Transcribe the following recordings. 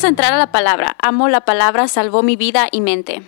Vamos a entrar a la palabra. Amo la palabra, salvó mi vida y mente.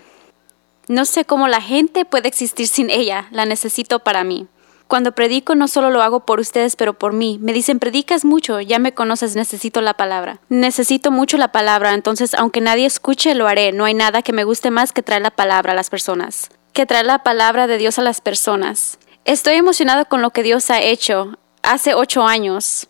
No sé cómo la gente puede existir sin ella, la necesito para mí. Cuando predico no solo lo hago por ustedes, pero por mí. Me dicen, predicas mucho, ya me conoces, necesito la palabra. Necesito mucho la palabra, entonces aunque nadie escuche, lo haré. No hay nada que me guste más que traer la palabra a las personas. Que traer la palabra de Dios a las personas. Estoy emocionado con lo que Dios ha hecho. Hace ocho años.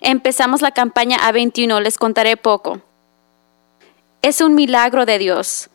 Empezamos la campaña A21, les contaré poco. Es un milagro de Dios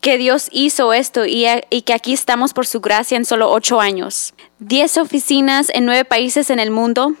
que Dios hizo esto y, que aquí estamos por su gracia en solo ocho años. Diez oficinas en nueve países en el mundo.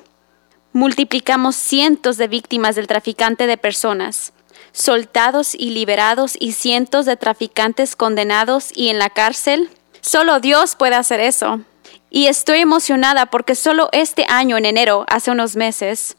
Multiplicamos cientos de víctimas del traficante de personas, soltados y liberados y cientos de traficantes condenados y en la cárcel. Solo Dios puede hacer eso. Y estoy emocionada porque solo este año, en enero, hace unos meses,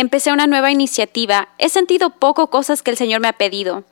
empecé una nueva iniciativa. He sentido poco cosas que el Señor me ha pedido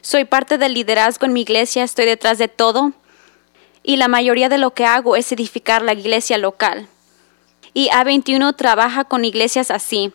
soy parte del liderazgo en mi iglesia, estoy detrás de todo y la mayoría de lo que hago es edificar la iglesia local. Y A21 trabaja con iglesias así.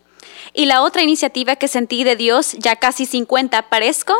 Y la otra iniciativa que sentí de Dios, ya casi 50, ¿parezco?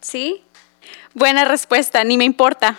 ¿Sí? Buena respuesta, ni me importa.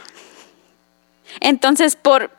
Entonces, por,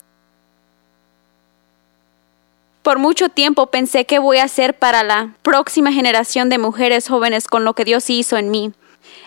por mucho tiempo pensé qué voy a hacer para la próxima generación de mujeres jóvenes con lo que Dios hizo en mí.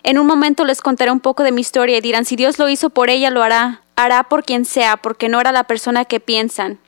En un momento les contaré un poco de mi historia y dirán, si Dios lo hizo por ella, lo hará. Hará por quien sea, porque no era la persona que piensan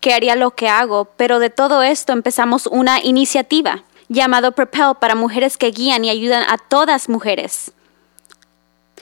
que haría lo que hago, pero de todo esto empezamos una iniciativa llamado Propel para mujeres que guían y ayudan a todas mujeres.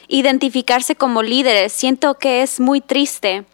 Identificarse como líderes, siento que es muy triste.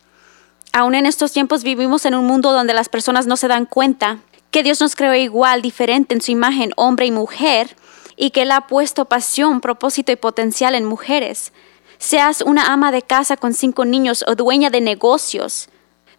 Aún en estos tiempos vivimos en un mundo donde las personas no se dan cuenta que Dios nos creó igual, diferente en su imagen, hombre y mujer, y que Él ha puesto pasión, propósito y potencial en mujeres. Seas una ama de casa con cinco niños o dueña de negocios.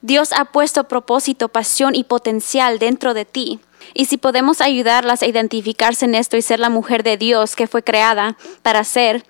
Dios ha puesto propósito, pasión y potencial dentro de ti. Y si podemos ayudarlas a identificarse en esto y ser la mujer de Dios que fue creada para ser,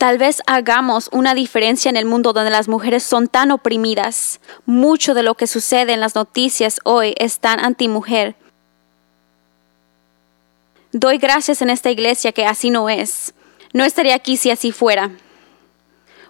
tal vez hagamos una diferencia en el mundo donde las mujeres son tan oprimidas. Mucho de lo que sucede en las noticias hoy es tan antimujer Doy gracias en esta iglesia que así no es. No estaría aquí si así fuera.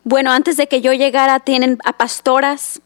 Bueno, antes de que yo llegara tienen a pastoras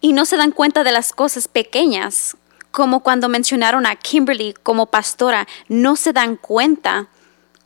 y no se dan cuenta de las cosas pequeñas, como cuando mencionaron a Kimberly como pastora, no se dan cuenta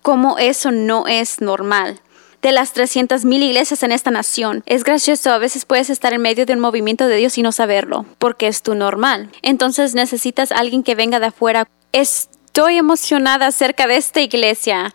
cómo eso no es normal. De las 300 mil iglesias en esta nación, es gracioso, a veces puedes estar en medio de un movimiento de Dios y no saberlo, porque es tu normal. Entonces necesitas alguien que venga de afuera Estoy emocionada acerca de esta iglesia.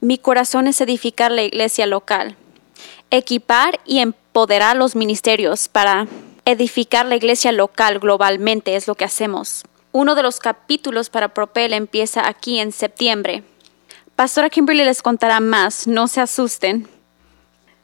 Mi corazón es edificar la iglesia local, equipar y empoderar los ministerios para edificar la iglesia local globalmente es lo que hacemos. Uno de los capítulos para Propel empieza aquí en septiembre. Pastora Kimberly les contará más, no se asusten.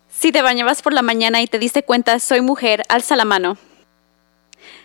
Si te bañabas por la mañana y te diste cuenta, soy mujer, alza la mano.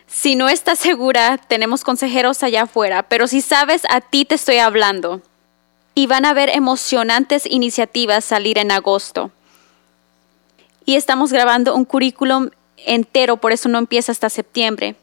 Si no estás segura, tenemos consejeros allá afuera, pero si sabes, a ti te estoy hablando. Y van a haber emocionantes iniciativas salir en agosto. Y estamos grabando un currículum entero, por eso no empieza hasta septiembre.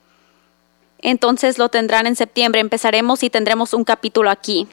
Entonces lo tendrán en septiembre, empezaremos y tendremos un capítulo aquí.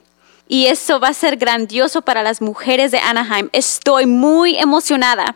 Y eso va a ser grandioso para las mujeres de Anaheim. Estoy muy emocionada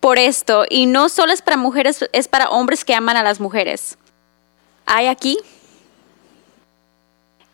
por esto y no solo es para mujeres, es para hombres que aman a las mujeres. ¿Hay aquí?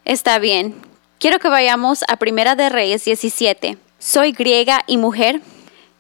Está bien. Quiero que vayamos a Primera de Reyes 17. Soy griega y mujer.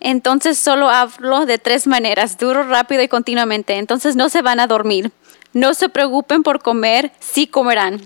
Entonces solo hablo de tres maneras, duro, rápido y continuamente. Entonces no se van a dormir. No se preocupen por comer, sí comerán.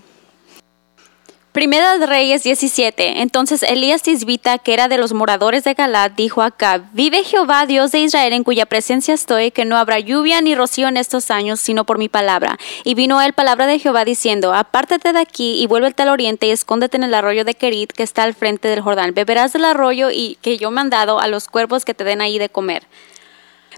Primera de Reyes 17. Entonces Elías Tisbita, que era de los moradores de Galad, dijo acá, Vive Jehová, Dios de Israel, en cuya presencia estoy, que no habrá lluvia ni rocío en estos años, sino por mi palabra. Y vino él palabra de Jehová diciendo, Apártate de aquí y vuélvete al oriente y escóndete en el arroyo de Kerit, que está al frente del Jordán. Beberás del arroyo y que yo he mandado a los cuervos que te den ahí de comer.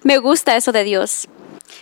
Me gusta eso de Dios.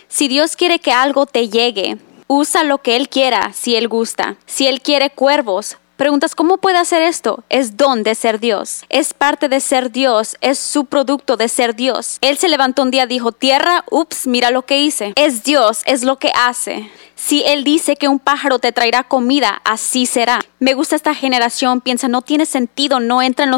Si Dios quiere que algo te llegue, usa lo que Él quiera si Él gusta. Si Él quiere cuervos, Preguntas, ¿cómo puede hacer esto? Es don de ser Dios. Es parte de ser Dios. Es su producto de ser Dios. Él se levantó un día y dijo, tierra, ups, mira lo que hice. Es Dios, es lo que hace. Si Él dice que un pájaro te traerá comida, así será. Me gusta esta generación, piensa, no tiene sentido, no entra en lo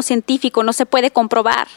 científico, no se puede comprobar.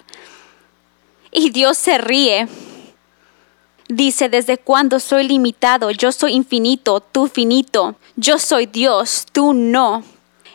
Y Dios se ríe. Dice, ¿desde cuándo soy limitado? Yo soy infinito, tú finito. Yo soy Dios, tú no.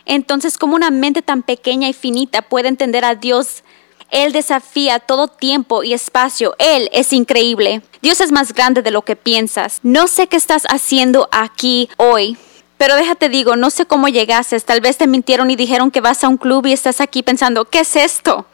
Entonces, ¿cómo una mente tan pequeña y finita puede entender a Dios? Él desafía todo tiempo y espacio. Él es increíble. Dios es más grande de lo que piensas. No sé qué estás haciendo aquí hoy. Pero déjate digo, no sé cómo llegaste. Tal vez te mintieron y dijeron que vas a un club y estás aquí pensando, ¿qué es esto?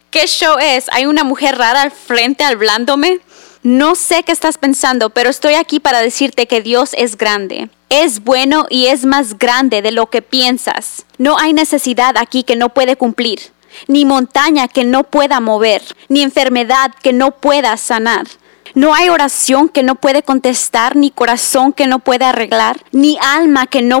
¿Qué show es? ¿Hay una mujer rara al frente hablándome? No sé qué estás pensando, pero estoy aquí para decirte que Dios es grande. Es bueno y es más grande de lo que piensas. No hay necesidad aquí que no puede cumplir, ni montaña que no pueda mover, ni enfermedad que no pueda sanar. No hay oración que no puede contestar, ni corazón que no pueda arreglar, ni alma que no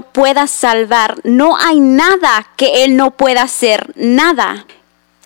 pueda salvar. No hay nada que Él no pueda hacer, nada.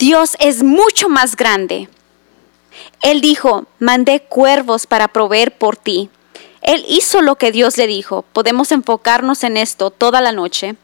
Dios es mucho más grande. Él dijo, mandé cuervos para proveer por ti. Él hizo lo que Dios le dijo. Podemos enfocarnos en esto toda la noche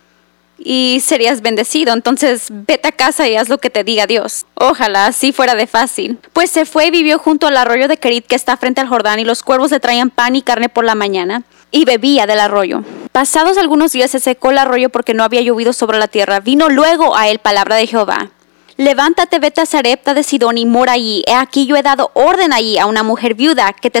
y serías bendecido. Entonces vete a casa y haz lo que te diga Dios. Ojalá así fuera de fácil. Pues se fue y vivió junto al arroyo de Kerit que está frente al Jordán y los cuervos le traían pan y carne por la mañana y bebía del arroyo. Pasados algunos días se secó el arroyo porque no había llovido sobre la tierra. Vino luego a él palabra de Jehová. Levántate, vete a Sarepta de Sidón y mora allí. He aquí yo he dado orden allí a una mujer viuda que te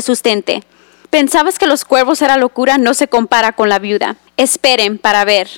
sustente. Pensabas que los cuervos era locura, no se compara con la viuda. Esperen para ver.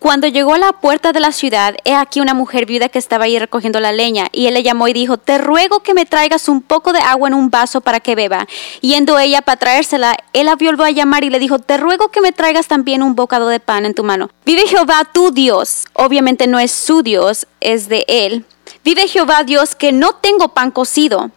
Cuando llegó a la puerta de la ciudad, he aquí una mujer viuda que estaba ahí recogiendo la leña, y él le llamó y dijo, te ruego que me traigas un poco de agua en un vaso para que beba. Yendo ella para traérsela, él la volvió a llamar y le dijo, te ruego que me traigas también un bocado de pan en tu mano. Vive Jehová tu Dios. Obviamente no es su Dios, es de él. Vive Jehová Dios que no tengo pan cocido.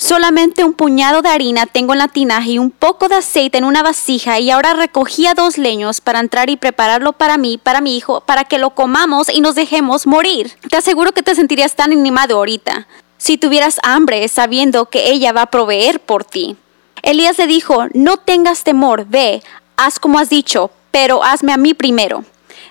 Solamente un puñado de harina tengo en la tinaja y un poco de aceite en una vasija y ahora recogía dos leños para entrar y prepararlo para mí, para mi hijo, para que lo comamos y nos dejemos morir. Te aseguro que te sentirías tan animado ahorita si tuvieras hambre sabiendo que ella va a proveer por ti. Elías le dijo, no tengas temor, ve, haz como has dicho, pero hazme a mí primero.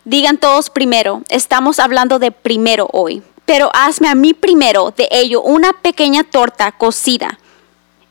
Digan todos primero, estamos hablando de primero hoy pero hazme a mí primero de ello una pequeña torta cocida,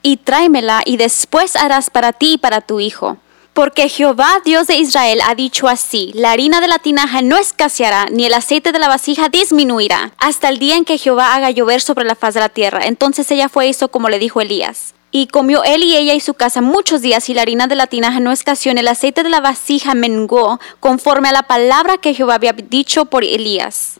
y tráemela, y después harás para ti y para tu hijo. Porque Jehová, Dios de Israel, ha dicho así, la harina de la tinaja no escaseará, ni el aceite de la vasija disminuirá, hasta el día en que Jehová haga llover sobre la faz de la tierra. Entonces ella fue hizo como le dijo Elías. Y comió él y ella y su casa muchos días, y la harina de la tinaja no escaseó, ni el aceite de la vasija mengó, conforme a la palabra que Jehová había dicho por Elías.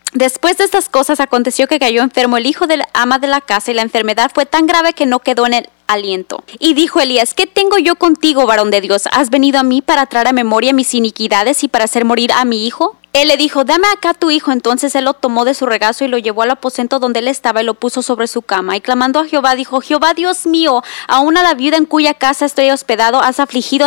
Después de estas cosas aconteció que cayó enfermo el hijo del ama de la casa y la enfermedad fue tan grave que no quedó en el aliento. Y dijo Elías, ¿qué tengo yo contigo, varón de Dios? ¿Has venido a mí para traer a memoria mis iniquidades y para hacer morir a mi hijo? Él le dijo, dame acá tu hijo. Entonces él lo tomó de su regazo y lo llevó al aposento donde él estaba y lo puso sobre su cama. Y clamando a Jehová, dijo, Jehová Dios mío, aún a la viuda en cuya casa estoy hospedado, ¿has afligido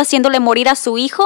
haciéndole morir a su hijo?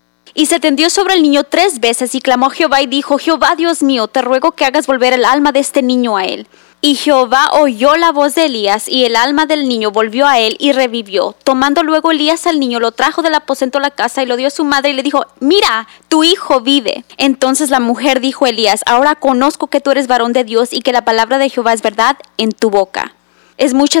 Y se tendió sobre el niño tres veces y clamó a Jehová y dijo, Jehová Dios mío, te ruego que hagas volver el alma de este niño a él. Y Jehová oyó la voz de Elías, y el alma del niño volvió a él y revivió. Tomando luego Elías al niño, lo trajo del aposento a la casa y lo dio a su madre y le dijo, mira, tu hijo vive. Entonces la mujer dijo a Elías, ahora conozco que tú eres varón de Dios y que la palabra de Jehová es verdad en tu boca. Es mucha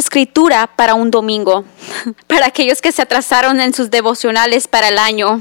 escritura para un domingo, para aquellos que se atrasaron en sus devocionales para el año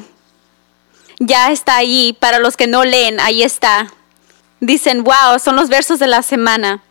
ya está ahí. Para los que no leen, ahí está. Dicen, wow, son los versos de la semana.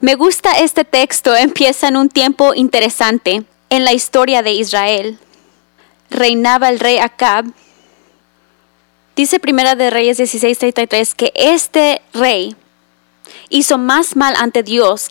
Me gusta este texto, empieza en un tiempo interesante en la historia de Israel. Reinaba el rey Acab. Dice Primera de Reyes 16:33 que este rey hizo más mal ante Dios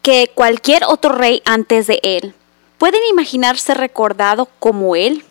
que cualquier otro rey antes de él. ¿Pueden imaginarse recordado como él?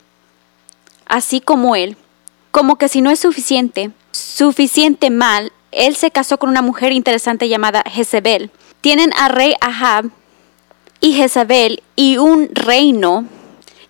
Así como él. Como que si no es suficiente, suficiente mal, él se casó con una mujer interesante llamada Jezebel. Tienen a rey Ahab y Jezebel y un reino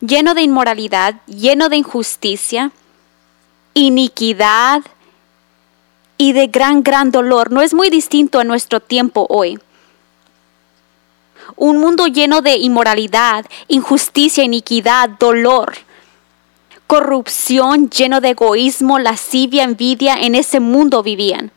lleno de inmoralidad, lleno de injusticia iniquidad y de gran, gran dolor. No es muy distinto a nuestro tiempo hoy. Un mundo lleno de inmoralidad, injusticia, iniquidad, dolor, corrupción, lleno de egoísmo, lascivia, envidia. En ese mundo vivían.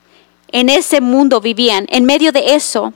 En ese mundo vivían. En medio de eso,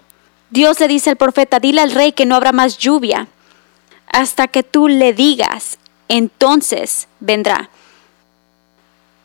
Dios le dice al profeta, dile al rey que no habrá más lluvia hasta que tú le digas, entonces vendrá.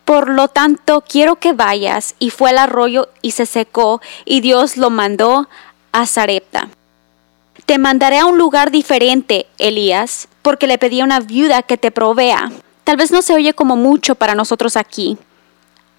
Por lo tanto, quiero que vayas. Y fue al arroyo y se secó, y Dios lo mandó a Sarepta. Te mandaré a un lugar diferente, Elías, porque le pedí a una viuda que te provea. Tal vez no se oye como mucho para nosotros aquí,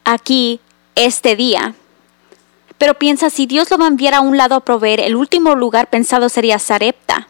aquí, este día. Pero piensa, si Dios lo va a enviar a un lado a proveer, el último lugar pensado sería Sarepta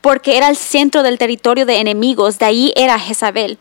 porque era el centro del territorio de enemigos, de ahí era Jezabel,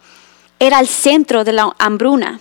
era el centro de la hambruna.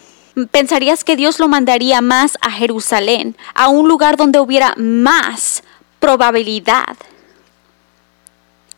Pensarías que Dios lo mandaría más a Jerusalén, a un lugar donde hubiera más probabilidad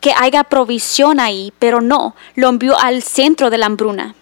que haya provisión ahí, pero no, lo envió al centro de la hambruna,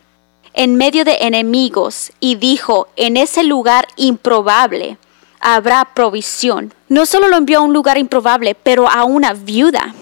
en medio de enemigos, y dijo, en ese lugar improbable habrá provisión. No solo lo envió a un lugar improbable, pero a una viuda.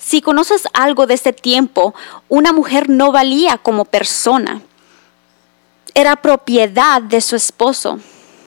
Si conoces algo de ese tiempo, una mujer no valía como persona. Era propiedad de su esposo.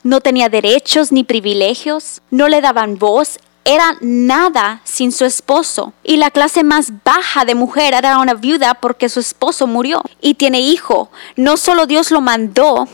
No tenía derechos ni privilegios, no le daban voz, era nada sin su esposo. Y la clase más baja de mujer era una viuda porque su esposo murió y tiene hijo. No solo Dios lo mandó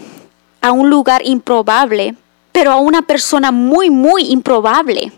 a un lugar improbable, pero a una persona muy, muy improbable.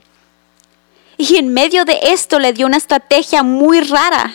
Y en medio de esto le dio una estrategia muy rara.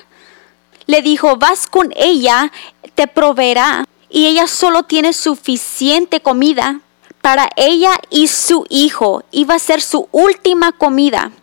Le dijo, vas con ella, te proveerá. Y ella solo tiene suficiente comida para ella y su hijo. Iba a ser su última comida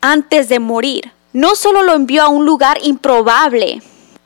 antes de morir. No solo lo envió a un lugar improbable,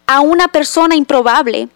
a una persona improbable,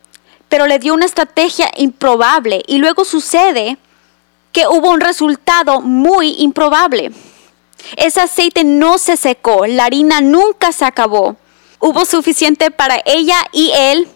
pero le dio una estrategia improbable. Y luego sucede que hubo un resultado muy improbable. Ese aceite no se secó, la harina nunca se acabó. Hubo suficiente para ella y él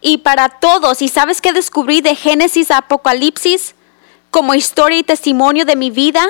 y para todos. ¿Y sabes qué descubrí de Génesis a Apocalipsis como historia y testimonio de mi vida?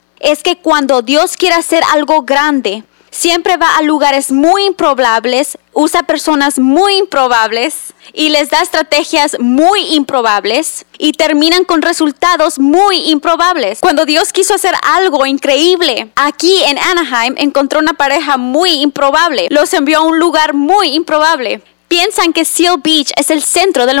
Es que cuando Dios quiere hacer algo grande, siempre va a lugares muy improbables, usa personas muy improbables y les da estrategias muy improbables y terminan con resultados muy improbables. Cuando Dios quiso hacer algo increíble aquí en Anaheim, encontró una pareja muy improbable. Los envió a un lugar muy improbable. Piensan que Seal Beach es el centro del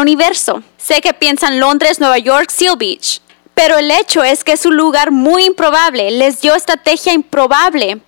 universo. Sé que piensan Londres, Nueva York, Seal Beach. Pero el hecho es que es un lugar muy improbable. Les dio estrategia improbable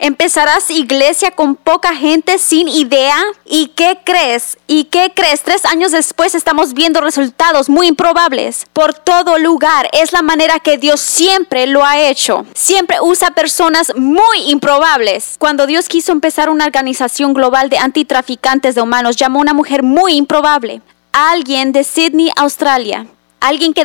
Empezarás iglesia con poca gente sin idea. ¿Y qué crees? ¿Y qué crees? Tres años después estamos viendo resultados muy improbables por todo lugar. Es la manera que Dios siempre lo ha hecho. Siempre usa personas muy improbables. Cuando Dios quiso empezar una organización global de antitraficantes de humanos, llamó a una mujer muy improbable. Alguien de Sydney, Australia. Alguien que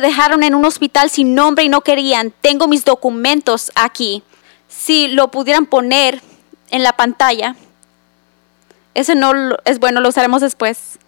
dejaron en un hospital sin nombre y no querían. Tengo mis documentos aquí si lo pudieran poner en la pantalla. Ese no es bueno, lo usaremos después.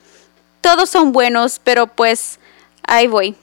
Todos son buenos, pero pues ahí voy.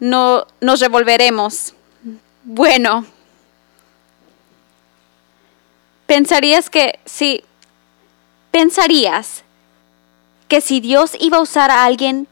No nos revolveremos. Bueno. Pensarías que si pensarías que si Dios iba a usar a alguien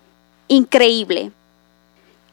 increíble,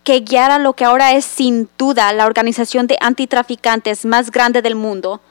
que guiara lo que ahora es sin duda la organización de antitraficantes más grande del mundo,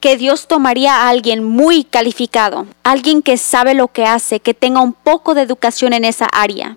que Dios tomaría a alguien muy calificado, alguien que sabe lo que hace, que tenga un poco de educación en esa área,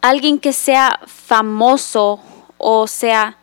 alguien que sea famoso o sea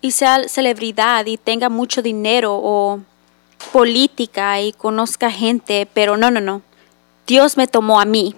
y sea celebridad y tenga mucho dinero o política y conozca gente, pero no, no, no. Dios me tomó a mí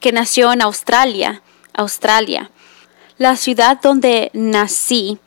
que nació en Australia, Australia, la ciudad donde nací.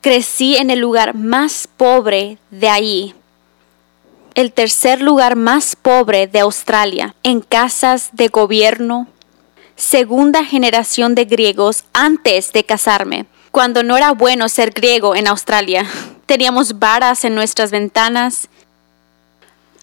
Crecí en el lugar más pobre de allí, el tercer lugar más pobre de Australia, en casas de gobierno, segunda generación de griegos antes de casarme, cuando no era bueno ser griego en Australia. Teníamos varas en nuestras ventanas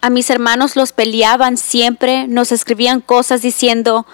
A mis hermanos los peleaban siempre, nos escribían cosas diciendo,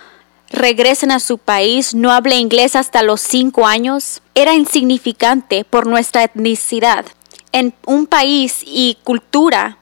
regresen a su país, no hable inglés hasta los cinco años. Era insignificante por nuestra etnicidad. En un país y cultura,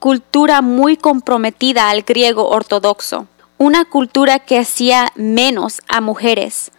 cultura muy comprometida al griego ortodoxo, una cultura que hacía menos a mujeres.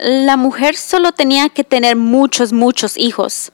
La mujer solo tenía que tener muchos, muchos hijos.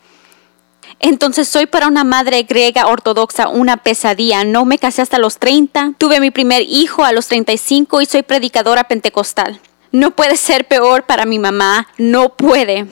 Entonces soy para una madre griega ortodoxa una pesadilla. No me casé hasta los 30, tuve mi primer hijo a los 35 y soy predicadora pentecostal. No puede ser peor para mi mamá, no puede.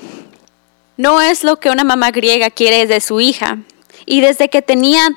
No es lo que una mamá griega quiere de su hija. Y desde que tenía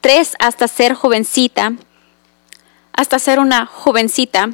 tres hasta ser jovencita, hasta ser una jovencita,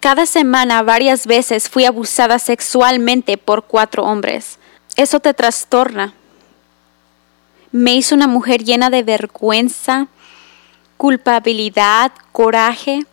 cada semana varias veces fui abusada sexualmente por cuatro hombres. Eso te trastorna me hizo una mujer llena de vergüenza, culpabilidad, coraje,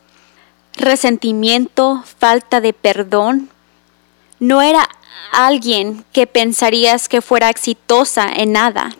resentimiento, falta de perdón. No era alguien que pensarías que fuera exitosa en nada.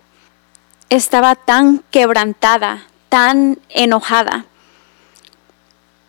Estaba tan quebrantada, tan enojada,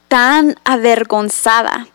tan avergonzada.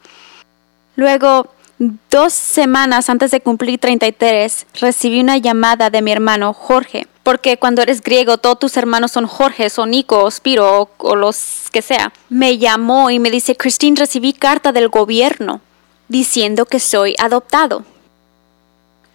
Luego Dos semanas antes de cumplir 33, recibí una llamada de mi hermano Jorge, porque cuando eres griego todos tus hermanos son Jorge o Nico o Spiro o, los que sea. Me llamó y me dice, Christine, recibí carta del gobierno diciendo que soy adoptado.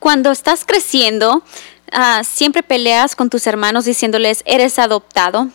Cuando estás creciendo, ah, siempre peleas con tus hermanos diciéndoles, eres adoptado,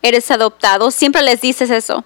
eres adoptado, siempre les dices eso.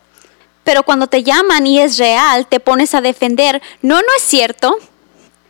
Pero cuando te llaman y es real, te pones a defender. No, no es cierto.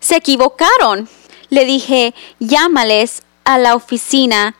Se equivocaron. Le dije, llámales a la oficina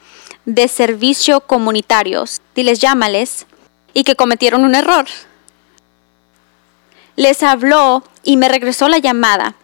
de servicio comunitarios. Diles, llámales. Y que cometieron un error. Les habló y me regresó la llamada.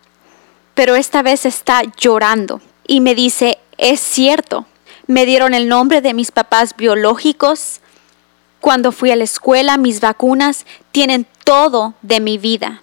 Pero esta vez está llorando. Y me dice, es cierto. Me dieron el nombre de mis papás biológicos, cuando fui a la escuela, mis vacunas tienen todo de mi vida.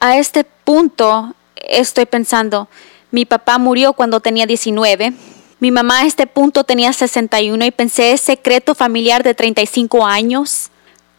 A este punto estoy pensando, mi papá murió cuando tenía 19, mi mamá a este punto tenía 61 y pensé, ¿es secreto familiar de 35 años?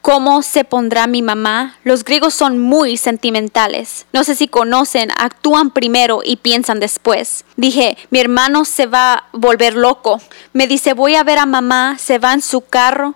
¿Cómo se pondrá mi mamá? Los griegos son muy sentimentales. No sé si conocen, actúan primero y piensan después. Dije, mi hermano se va a volver loco. Me dice, voy a ver a mamá, se va en su carro.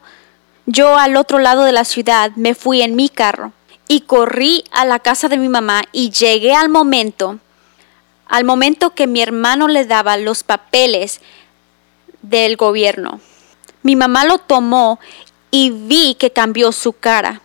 Yo al otro lado de la ciudad me fui en mi carro y corrí a la casa de mi mamá y llegué al momento, al momento que mi hermano le daba los papeles del gobierno. Mi mamá lo tomó y vi que cambió su cara.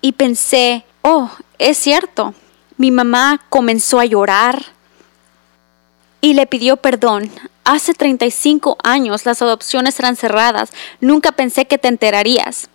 Y pensé, oh, es cierto. Mi mamá comenzó a llorar y le pidió perdón. Hace 35 años las adopciones eran cerradas. Nunca pensé que te enterarías.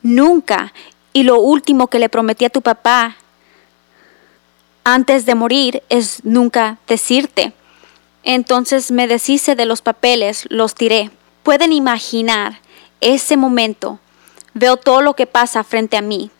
Nunca. Y lo último que le prometí a tu papá antes de morir es nunca decirte. Entonces me deshice de los papeles, los tiré. Pueden imaginar ese momento veo todo lo que pasa frente a mí.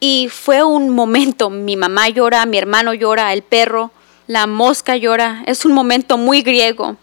Y fue un momento, mi mamá llora, mi hermano llora, el perro, la mosca llora, es un momento muy griego.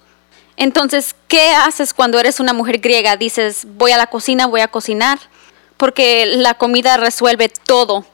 Entonces, ¿qué haces cuando eres una mujer griega? Dices, voy a la cocina, voy a cocinar, porque la comida resuelve todo.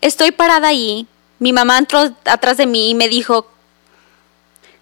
Estoy parada ahí, mi mamá entró atrás de mí y me dijo,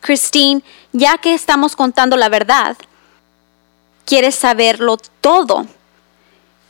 Christine, ya que estamos contando la verdad, quieres saberlo todo.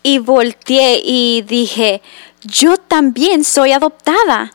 Y volteé y dije, yo también soy adoptada.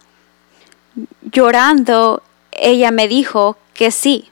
Llorando, ella me dijo que sí.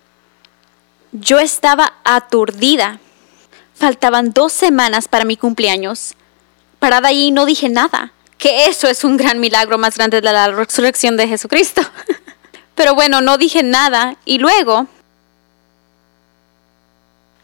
Yo estaba aturdida. Faltaban dos semanas para mi cumpleaños. Parada allí no dije nada, que eso es un gran milagro más grande de la resurrección de Jesucristo. Pero bueno, no dije nada y luego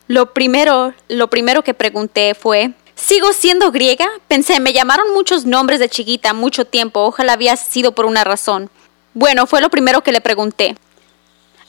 lo primero, lo primero que pregunté fue, ¿sigo siendo griega? Pensé, me llamaron muchos nombres de chiquita mucho tiempo, ojalá había sido por una razón. Bueno, fue lo primero que le pregunté.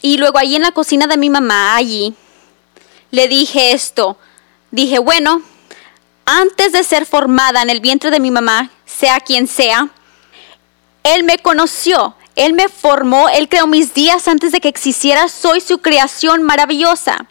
Y luego allí en la cocina de mi mamá, allí, le dije esto. Dije, bueno, antes de ser formada en el vientre de mi mamá, sea quien sea, Él me conoció, Él me formó, Él creó mis días antes de que existiera, soy su creación maravillosa.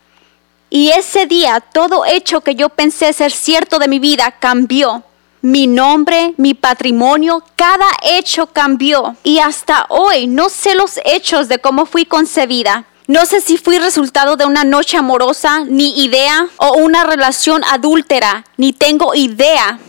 Y ese día todo hecho que yo pensé ser cierto de mi vida cambió. Mi nombre, mi patrimonio, cada hecho cambió. Y hasta hoy no sé los hechos de cómo fui concebida. No sé si fui resultado de una noche amorosa, ni idea, o una relación adúltera, ni tengo idea,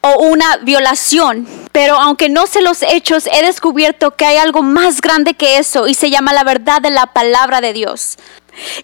o una violación. Pero aunque no sé los hechos, he descubierto que hay algo más grande que eso y se llama la verdad de la palabra de Dios.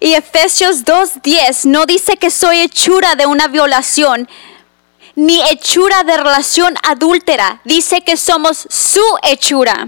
Y Efesios 2.10 no dice que soy hechura de una violación, ni hechura de relación adúltera. Dice que somos su hechura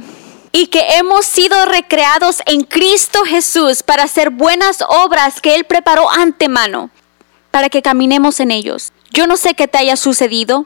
y que hemos sido recreados en Cristo Jesús para hacer buenas obras que Él preparó antemano, para que caminemos en ellos. Yo no sé qué te haya sucedido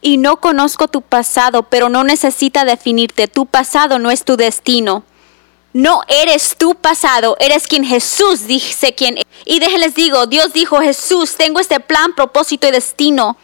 y no conozco tu pasado, pero no necesita definirte. Tu pasado no es tu destino. No eres tu pasado, eres quien Jesús dice quien. Y déjenles digo, Dios dijo, Jesús, tengo este plan, propósito y destino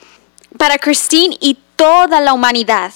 para Christine y toda la humanidad.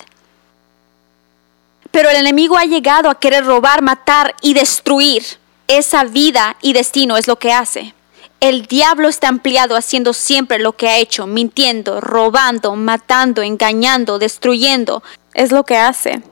Pero el enemigo ha llegado a querer robar, matar y destruir. Esa vida y destino es lo que hace. El diablo está ampliado haciendo siempre lo que ha hecho, mintiendo, robando, matando, engañando, destruyendo. Es lo que hace.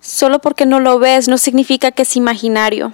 Solo porque no lo ves no significa que es imaginario.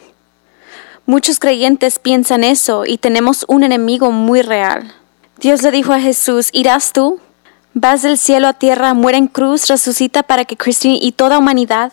Muchos creyentes piensan eso y tenemos un enemigo muy real. Dios le dijo a Jesús, ¿irás tú? Vas del cielo a tierra, muere en cruz, resucita para que Christine y toda humanidad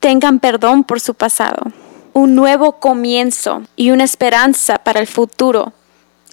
tengan perdón por su pasado, un nuevo comienzo y una esperanza para el futuro.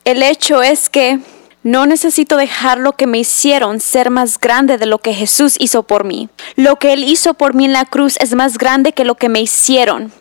El hecho es que no necesito dejar lo que me hicieron ser más grande de lo que Jesús hizo por mí. Lo que Él hizo por mí en la cruz es más grande que lo que me hicieron.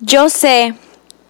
Yo sé,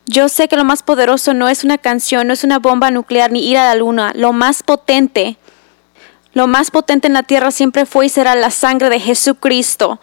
yo sé que lo más poderoso no es una canción, no es una bomba nuclear ni ir a la luna. Lo más potente lo más potente en la tierra siempre fue y será la sangre de Jesucristo.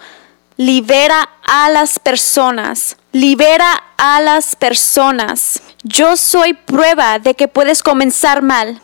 Libera a las personas. Libera a las personas. Yo soy prueba de que puedes comenzar mal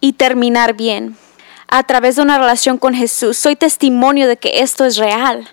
y terminar bien. A través de una relación con Jesús, soy testimonio de que esto es real.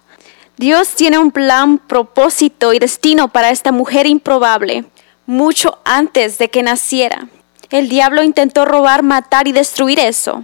Dios tiene un plan, propósito y destino para esta mujer improbable, mucho antes de que naciera. El diablo intentó robar, matar y destruir eso.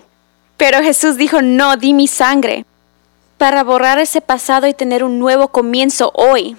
Pero Jesús dijo, no, di mi sangre para borrar ese pasado y tener un nuevo comienzo hoy.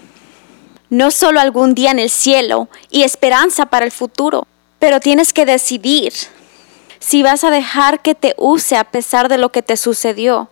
No solo algún día en el cielo y esperanza para el futuro, pero tienes que decidir si vas a dejar que te use a pesar de lo que te sucedió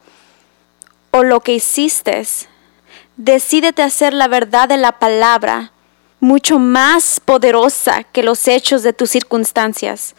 o lo que hiciste. Decídete hacer la verdad de la palabra mucho más poderosa que los hechos de tus circunstancias.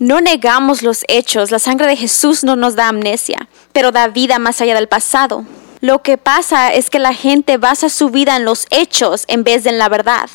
No negamos los hechos, la sangre de Jesús no nos da amnesia, pero da vida más allá del pasado. Lo que pasa es que la gente basa su vida en los hechos en vez de en la verdad.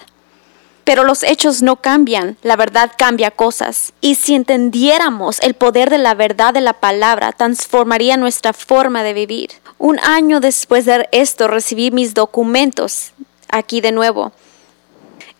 Pero los hechos no cambian, la verdad cambia cosas. Y si entendiéramos el poder de la verdad de la palabra, transformaría nuestra forma de vivir. Un año después de esto recibí mis documentos aquí de nuevo.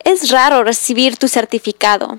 Es raro recibir tu certificado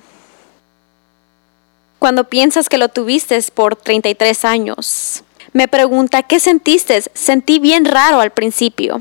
cuando piensas que lo tuviste por 33 años. Me pregunta, ¿qué sentiste? Sentí bien raro al principio.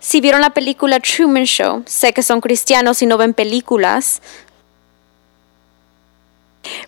Si vieron la película Truman Show, sé que son cristianos y no ven películas.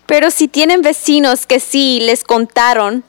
Pero si tienen vecinos que sí les contaron,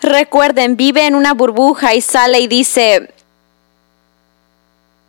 recuerden, vive en una burbuja y sale y dice,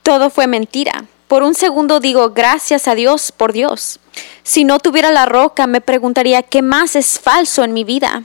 todo fue mentira. Por un segundo digo, gracias a Dios por Dios. Si no tuviera la roca, me preguntaría, ¿qué más es falso en mi vida?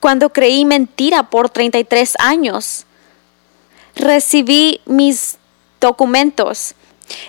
Cuando creí mentira por 33 años, recibí mis documentos.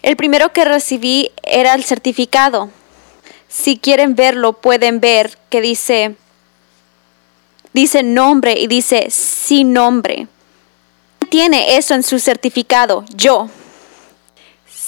El primero que recibí era el certificado. Si quieren verlo, pueden ver que dice, dice nombre y dice sin nombre. Tiene eso en su certificado, yo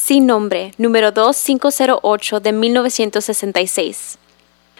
sin nombre, número 2508 de 1966.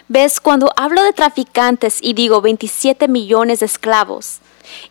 ¿Ves? Cuando hablo de traficantes y digo 27 millones de esclavos,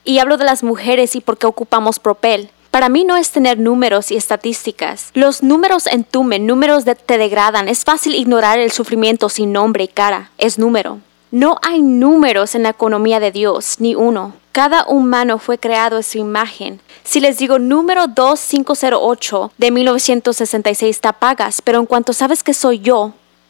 y hablo de las mujeres y por qué ocupamos propel, para mí no es tener números y estadísticas. Los números entumen, números te degradan. Es fácil ignorar el sufrimiento sin nombre y cara. Es número. No hay números en la economía de Dios, ni uno. Cada humano fue creado en su imagen. Si les digo número 2508 de 1966 te apagas, pero en cuanto sabes que soy yo,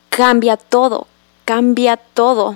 cambia todo, cambia todo.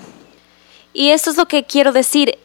Y eso es lo que quiero decir.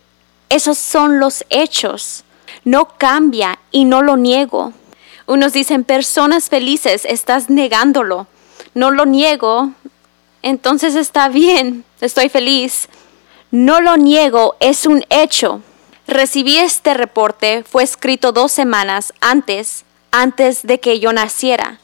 Esos son los hechos. No cambia y no lo niego. Unos dicen personas felices, estás negándolo. No lo niego, entonces está bien, estoy feliz. No lo niego, es un hecho. Recibí este reporte, fue escrito dos semanas antes, antes de que yo naciera.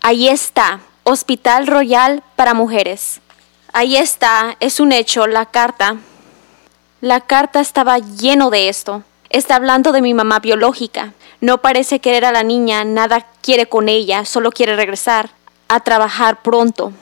Ahí está, Hospital Royal para Mujeres. Ahí está, es un hecho, la carta. La carta estaba lleno de esto. Está hablando de mi mamá biológica. No parece querer a la niña, nada quiere con ella, solo quiere regresar a trabajar pronto.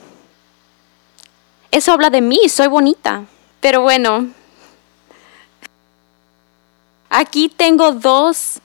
Eso habla de mí, soy bonita. Pero bueno, Aquí tengo dos.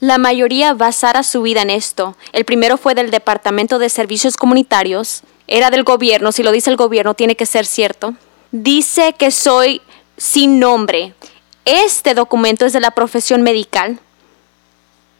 La mayoría basara su vida en esto. El primero fue del Departamento de Servicios Comunitarios. Era del gobierno. Si lo dice el gobierno, tiene que ser cierto. Dice que soy sin nombre. Este documento es de la profesión medical.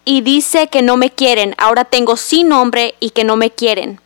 Y dice que no me quieren. Ahora tengo sin nombre y que no me quieren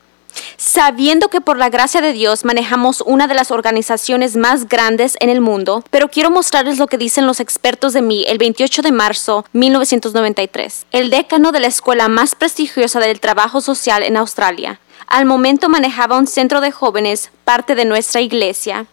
sabiendo que por la gracia de Dios manejamos una de las organizaciones más grandes en el mundo, pero quiero mostrarles lo que dicen los expertos de mí el 28 de marzo 1993, el decano de la escuela más prestigiosa del trabajo social en Australia. Al momento manejaba un centro de jóvenes, parte de nuestra iglesia,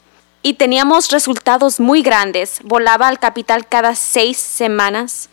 y teníamos resultados muy grandes. Volaba al capital cada seis semanas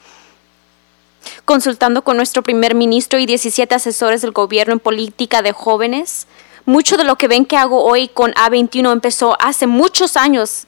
consultando con nuestro primer ministro y 17 asesores del gobierno en política de jóvenes. Mucho de lo que ven que hago hoy con A21 empezó hace muchos años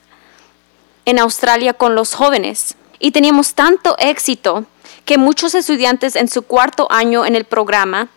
en Australia con los jóvenes. Y teníamos tanto éxito que muchos estudiantes en su cuarto año en el programa,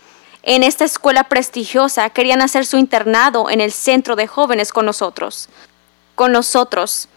en esta escuela prestigiosa, querían hacer su internado en el centro de jóvenes con nosotros. Con nosotros.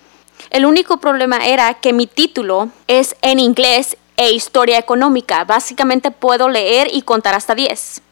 El único problema era que mi título es en inglés e historia económica. Básicamente puedo leer y contar hasta 10.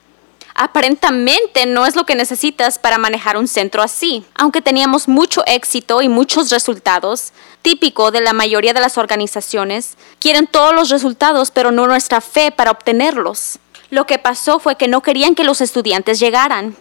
Aparentemente no es lo que necesitas para manejar un centro así. Aunque teníamos mucho éxito y muchos resultados, típico de la mayoría de las organizaciones, quieren todos los resultados pero no nuestra fe para obtenerlos. Lo que pasó fue que no querían que los estudiantes llegaran.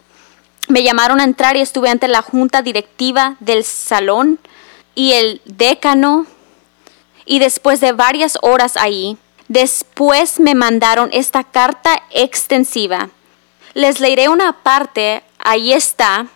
Me llamaron a entrar y estuve ante la junta directiva del salón y el decano y después de varias horas ahí, después me mandaron esta carta extensiva. Les leeré una parte, ahí está,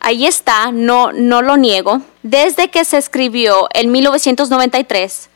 ahí está, no, no lo niego, desde que se escribió en 1993.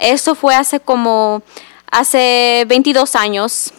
Eso fue hace como, hace 22 años.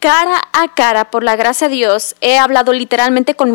Cara a cara, por la gracia de Dios, he hablado literalmente con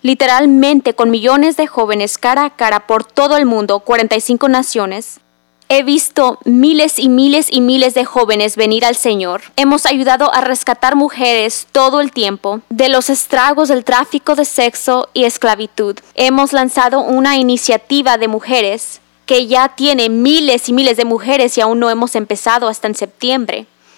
literalmente con millones de jóvenes cara a cara por todo el mundo, 45 naciones. He visto miles y miles y miles de jóvenes venir al Señor. Hemos ayudado a rescatar mujeres todo el tiempo de los estragos del tráfico de sexo y esclavitud. Hemos lanzado una iniciativa de mujeres que ya tiene miles y miles de mujeres y aún no hemos empezado hasta en septiembre.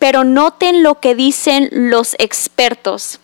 Pero noten lo que dicen los expertos.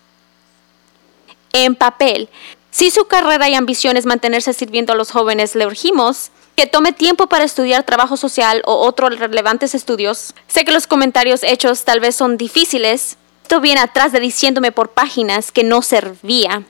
En papel, si su carrera y ambición es mantenerse sirviendo a los jóvenes, le urgimos que tome tiempo para estudiar trabajo social o otros relevantes estudios. Sé que los comentarios hechos tal vez son difíciles. Esto viene atrás de diciéndome por páginas que no servía.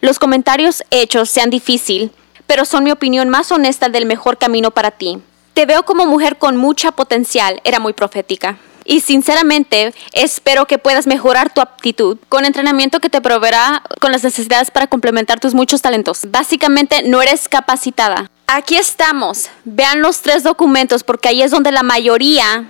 Los comentarios hechos sean difícil, pero son mi opinión más honesta del mejor camino para ti. Te veo como mujer con mucha potencial, era muy profética. Y sinceramente, espero que puedas mejorar tu aptitud con entrenamiento que te proveerá con las necesidades para complementar tus muchos talentos. Básicamente, no eres capacitada. Aquí estamos. Vean los tres documentos porque ahí es donde la mayoría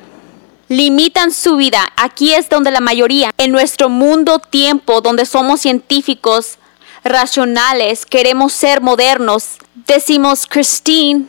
limitan su vida. Aquí es donde la mayoría, en nuestro mundo tiempo, donde somos científicos, racionales, queremos ser modernos, decimos, Christine,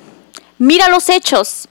Mira los hechos.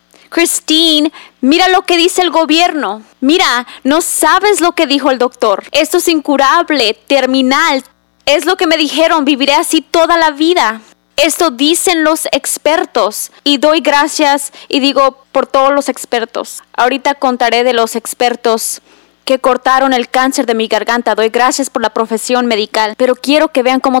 Christine, mira lo que dice el gobierno. Mira, no sabes lo que dijo el doctor. Esto es incurable, terminal. Es lo que me dijeron, viviré así toda la vida. Esto dicen los expertos y doy gracias y digo por todos los expertos. Ahorita contaré de los expertos que cortaron el cáncer de mi garganta. Doy gracias por la profesión medical, pero quiero que vean cómo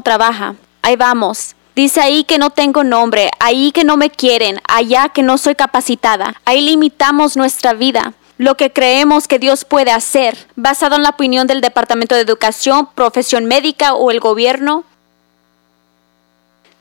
trabaja. Ahí vamos. Dice ahí que no tengo nombre, ahí que no me quieren, allá que no soy capacitada. Ahí limitamos nuestra vida lo que creemos que Dios puede hacer, basado en la opinión del Departamento de Educación, profesión médica o el gobierno.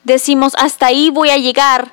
Decimos, hasta ahí voy a llegar,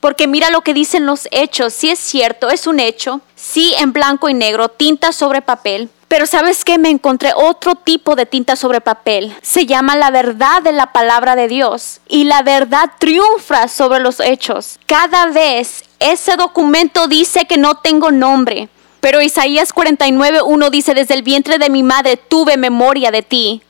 porque mira lo que dicen los hechos, si es cierto, es un hecho, sí en blanco y negro, tinta sobre papel. Pero sabes que me encontré otro tipo de tinta sobre papel. Se llama la verdad de la palabra de Dios. Y la verdad triunfa sobre los hechos. Cada vez ese documento dice que no tengo nombre. Pero Isaías 49.1 dice, desde el vientre de mi madre tuve memoria de ti.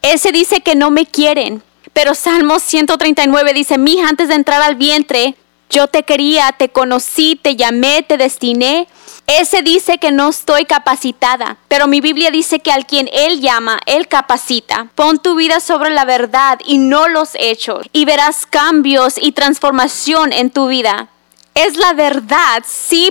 Ese dice que no me quieren. Pero Salmos 139 dice, mi hija, antes de entrar al vientre, yo te quería, te conocí, te llamé, te destiné. Ese dice que no estoy capacitada, pero mi Biblia dice que al quien Él llama, Él capacita. Pon tu vida sobre la verdad y no los hechos, y verás cambios y transformación en tu vida. Es la verdad si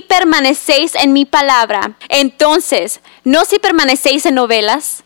permanecéis en mi palabra. Entonces, no si permanecéis en novelas,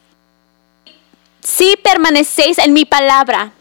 si permanecéis en mi palabra,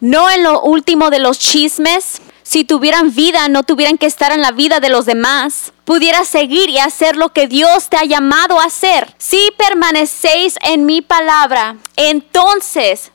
no en lo último de los chismes, si tuvieran vida, no tuvieran que estar en la vida de los demás. Pudieras seguir y hacer lo que Dios te ha llamado a hacer. Si permanecéis en mi palabra, entonces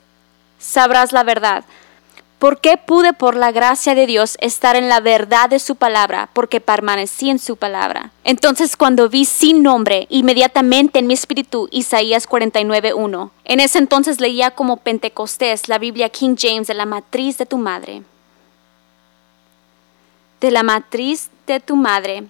sabrás la verdad. ¿Por qué pude por la gracia de Dios estar en la verdad de su palabra? Porque permanecí en su palabra. Entonces cuando vi sin nombre, inmediatamente en mi espíritu Isaías 49.1. En ese entonces leía como Pentecostés la Biblia King James de la matriz de tu madre de la matriz de tu madre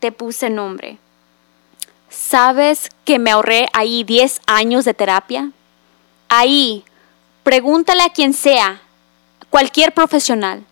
te puse nombre. ¿Sabes que me ahorré ahí 10 años de terapia? Ahí, pregúntale a quien sea, cualquier profesional.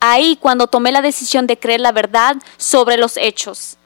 Ahí cuando tomé la decisión de creer la verdad sobre los hechos.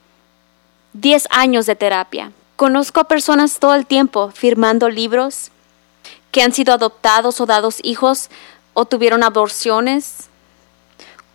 10 años de terapia. Conozco a personas todo el tiempo firmando libros que han sido adoptados o dados hijos o tuvieron aborciones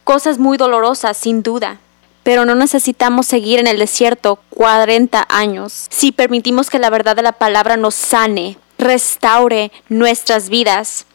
cosas muy dolorosas, sin duda. Pero no necesitamos seguir en el desierto 40 años si permitimos que la verdad de la palabra nos sane, restaure nuestras vidas.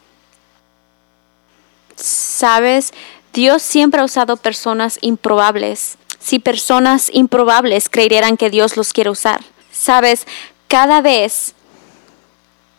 Sabes, Dios siempre ha usado personas improbables. Si personas improbables creyeran que Dios los quiere usar. Sabes, cada vez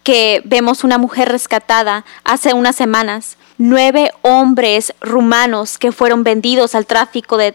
que vemos una mujer rescatada hace unas semanas, nueve hombres rumanos que fueron vendidos al tráfico de,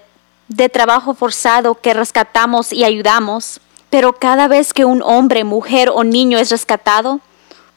trabajo forzado que rescatamos y ayudamos. Pero cada vez que un hombre, mujer o niño es rescatado,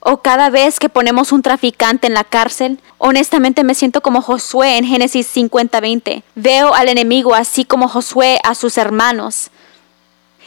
o cada vez que ponemos un traficante en la cárcel, honestamente me siento como Josué en Génesis 50:20. Veo al enemigo así como Josué a sus hermanos.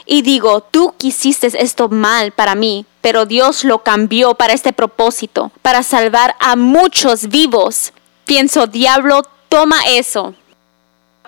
Y digo, tú quisiste esto mal para mí, pero Dios lo cambió para este propósito, para salvar a muchos vivos. Pienso, diablo, toma eso,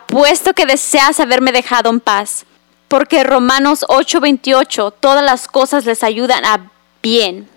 puesto que deseas haberme dejado en paz, porque Romanos 8:28, todas las cosas les ayudan a bien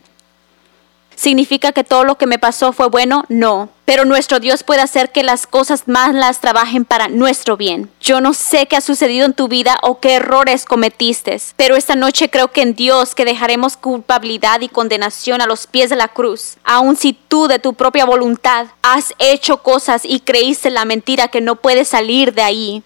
¿Significa que todo lo que me pasó fue bueno? No. Pero nuestro Dios puede hacer que las cosas malas trabajen para nuestro bien. Yo no sé qué ha sucedido en tu vida o qué errores cometiste, pero esta noche creo que en Dios que dejaremos culpabilidad y condenación a los pies de la cruz. Aun si tú de tu propia voluntad has hecho cosas y creíste la mentira que no puedes salir de ahí.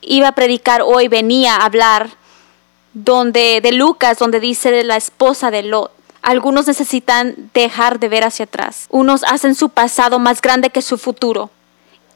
Iba a predicar hoy, venía a hablar donde de Lucas, donde dice de la esposa de Lot algunos necesitan dejar de ver hacia atrás. Unos hacen su pasado más grande que su futuro.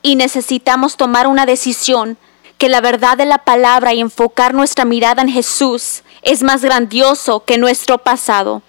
Y necesitamos tomar una decisión que la verdad de la palabra y enfocar nuestra mirada en Jesús es más grandioso que nuestro pasado.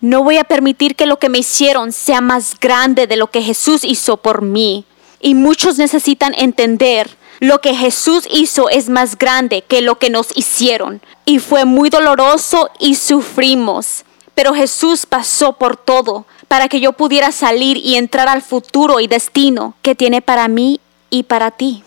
No voy a permitir que lo que me hicieron sea más grande de lo que Jesús hizo por mí. Y muchos necesitan entender lo que Jesús hizo es más grande que lo que nos hicieron. Y fue muy doloroso y sufrimos. Pero Jesús pasó por todo para que yo pudiera salir y entrar al futuro y destino que tiene para mí y para ti.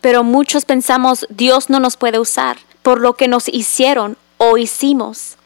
Pero muchos pensamos Dios no nos puede usar por lo que nos hicieron o hicimos.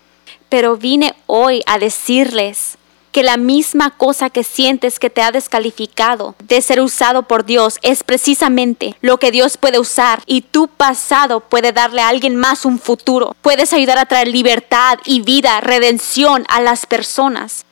Pero vine hoy a decirles que la misma cosa que sientes que te ha descalificado de ser usado por Dios es precisamente lo que Dios puede usar y tu pasado puede darle a alguien más un futuro. Puedes ayudar a traer libertad y vida, redención a las personas.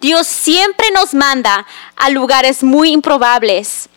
Dios siempre nos manda a lugares muy improbables.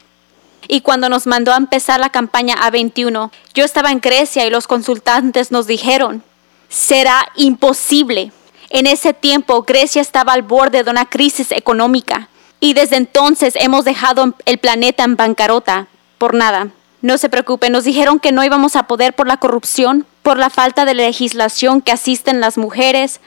Y cuando nos mandó a empezar la campaña A21, yo estaba en Grecia y los consultantes nos dijeron, será imposible. En ese tiempo Grecia estaba al borde de una crisis económica y desde entonces hemos dejado el planeta en bancarrota por nada. No se preocupen, nos dijeron que no íbamos a poder por la corrupción, por la falta de legislación que asisten las mujeres.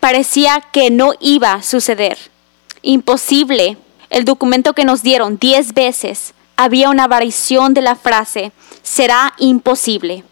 Parecía que no iba a suceder. Imposible. El documento que nos dieron diez veces había una variación de la frase, será imposible.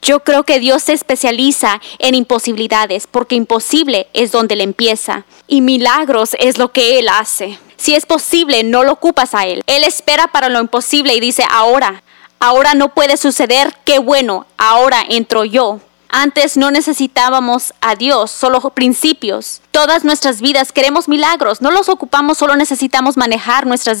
Yo creo que Dios se especializa en imposibilidades porque imposible es donde le empieza y milagros es lo que Él hace. Si es posible, no lo ocupas a Él. Él espera para lo imposible y dice, ahora, ahora no puede suceder, qué bueno, ahora entro yo. Antes no necesitábamos a Dios, solo principios. Todas nuestras vidas queremos milagros, no los ocupamos, solo necesitamos manejar nuestras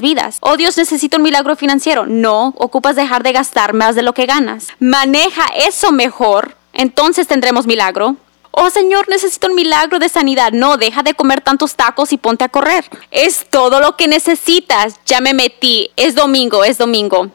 vidas. Oh Dios, necesito un milagro financiero. No, ocupas dejar de gastar más de lo que ganas. Maneja eso mejor, entonces tendremos milagro. Oh Señor, necesito un milagro de sanidad. No, deja de comer tantos tacos y ponte a correr. Es todo lo que necesitas. Ya me metí. Es domingo, es domingo.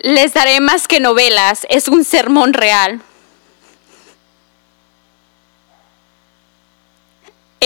Les daré más que novelas. Es un sermón real.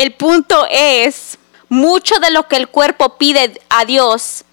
El punto es, mucho de lo que el cuerpo pide a Dios,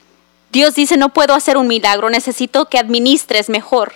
Dios dice, no puedo hacer un milagro, necesito que administres mejor.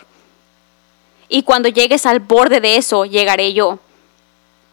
Y cuando llegues al borde de eso, llegaré yo.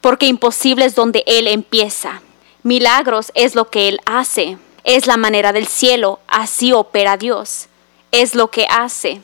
Porque imposible es donde Él empieza. Milagros es lo que Él hace. Es la manera del cielo. Así opera Dios. Es lo que hace.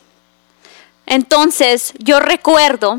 Entonces yo recuerdo,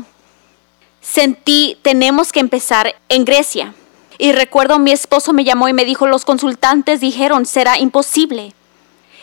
sentí, tenemos que empezar en Grecia. Y recuerdo mi esposo me llamó y me dijo, los consultantes dijeron, será imposible.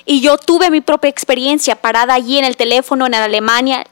Y yo tuve mi propia experiencia parada allí en el teléfono en Alemania.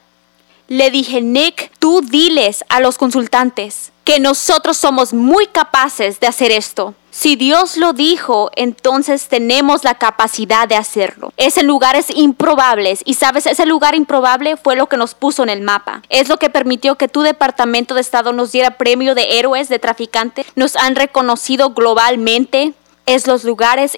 Le dije, Nick, tú diles a los consultantes que nosotros somos muy capaces de hacer esto. Si Dios lo dijo, entonces tenemos la capacidad de hacerlo. Es en lugares improbables y sabes, ese lugar improbable fue lo que nos puso en el mapa. Es lo que permitió que tu departamento de Estado nos diera premio de héroes de traficantes. Nos han reconocido globalmente. Es los lugares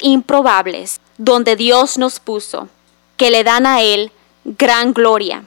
improbables donde Dios nos puso, que le dan a Él gran gloria.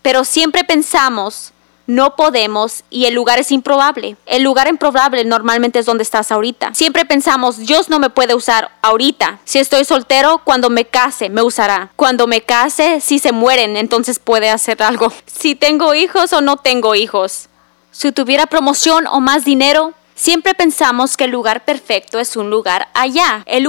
Pero siempre pensamos no podemos y el lugar es improbable. El lugar improbable normalmente es donde estás ahorita. Siempre pensamos, Dios no me puede usar ahorita. Si estoy soltero, cuando me case, me usará. Cuando me case, si se mueren, entonces puede hacer algo. Si tengo hijos o no tengo hijos. Si tuviera promoción o más dinero, Siempre pensamos que el lugar perfecto es un lugar allá. El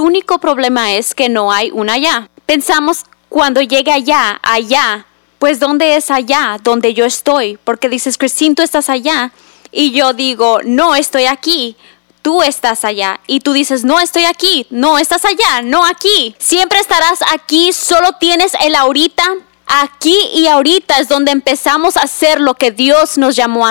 único problema es que no hay un allá. Pensamos cuando llegue allá, allá, pues ¿dónde es allá donde yo estoy? Porque dices, Cristín, tú estás allá. Y yo digo, no, estoy aquí. Tú estás allá. Y tú dices, no, estoy aquí. No, estás allá. No aquí. Siempre estarás aquí. Solo tienes el ahorita. Aquí y ahorita es donde empezamos a hacer lo que Dios nos llamó a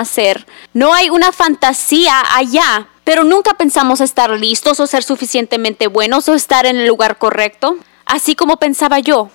hacer. No hay una fantasía allá, pero nunca pensamos estar listos o ser suficientemente buenos o estar en el lugar correcto. Así como pensaba yo.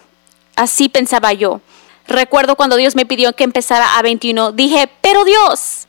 Así pensaba yo. Recuerdo cuando Dios me pidió que empezara a 21, dije, pero Dios,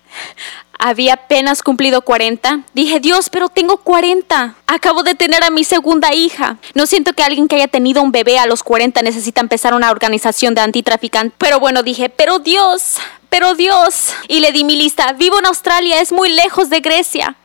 había apenas cumplido 40. Dije, Dios, pero tengo 40. Acabo de tener a mi segunda hija. No siento que alguien que haya tenido un bebé a los 40 necesita empezar una organización de antitraficantes. Pero bueno, dije, pero Dios, pero Dios. Y le di mi lista. Vivo en Australia, es muy lejos de Grecia.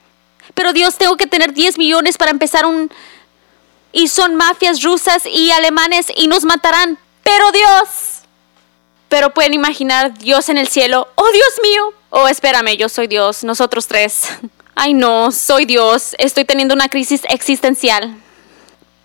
Pero Dios, tengo que tener 10 millones para empezar un... Y son mafias rusas y alemanes y nos matarán. Pero Dios pero pueden imaginar Dios en el cielo. ¡Oh, Dios mío! Oh, espérame, yo soy Dios, nosotros tres. Ay, no, soy Dios, estoy teniendo una crisis existencial.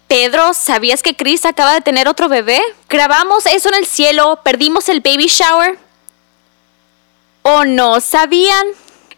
Pedro, ¿sabías que Chris acaba de tener otro bebé? Grabamos eso en el cielo, perdimos el baby shower. Oh, no, ¿sabían?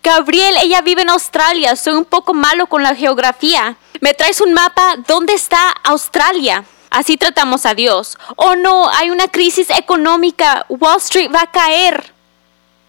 Gabriel, ella vive en Australia, soy un poco malo con la geografía. ¿Me traes un mapa? ¿Dónde está Australia? Así tratamos a Dios. Oh no, hay una crisis económica. Wall Street va a caer.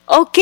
Ok,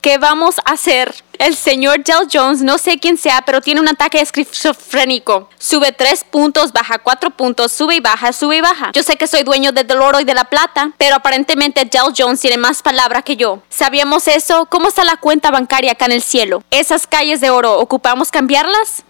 ¿qué vamos a hacer? El señor Del Jones, no sé quién sea, pero tiene un ataque esquizofrénico. Sube tres puntos, baja cuatro puntos, sube y baja, sube y baja. Yo sé que soy dueño del oro y de la plata, pero aparentemente Del Jones tiene más palabra que yo. ¿Sabíamos eso? ¿Cómo está la cuenta bancaria acá en el cielo? ¿Esas calles de oro, ocupamos cambiarlas?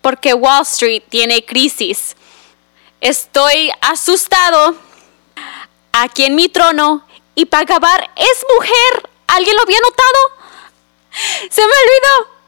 porque Wall Street tiene crisis. Estoy asustado aquí en mi trono y para acabar es mujer. ¿Alguien lo había notado? Se me olvidó.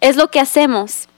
Es lo que hacemos.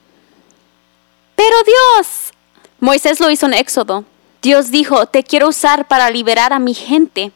Pero Dios, Moisés lo hizo en Éxodo. Dios dijo, te quiero usar para liberar a mi gente.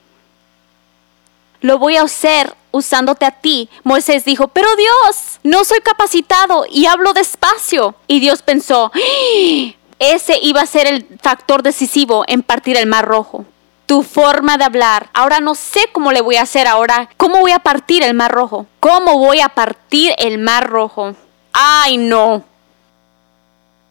Lo voy a hacer usándote a ti. Moisés dijo, pero Dios, no soy capacitado y hablo despacio. Y Dios pensó, ¡Ah! ese iba a ser el factor decisivo en partir el mar rojo. Tu forma de hablar. Ahora no sé cómo le voy a hacer ahora. ¿Cómo voy a partir el mar rojo? ¿Cómo voy a partir el mar rojo? Ay, no.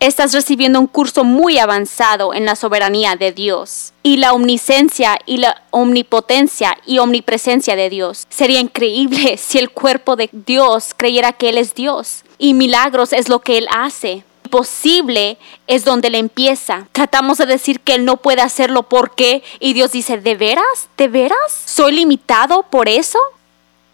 Estás recibiendo un curso muy avanzado en la soberanía de Dios y la omnisciencia y la omnipotencia y omnipresencia de Dios. Sería increíble si el cuerpo de Dios creyera que Él es Dios y milagros es lo que Él hace. Posible es donde le empieza. Tratamos de decir que Él no puede hacerlo porque y Dios dice, ¿de veras? ¿De veras? ¿Soy limitado por eso?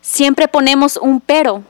Siempre ponemos un pero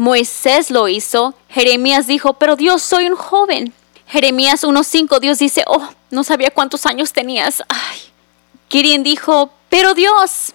Moisés lo hizo. Jeremías dijo, pero Dios, soy un joven. Jeremías 1.5, Dios dice, oh, no sabía cuántos años tenías. Ay. Gideon dijo, pero Dios,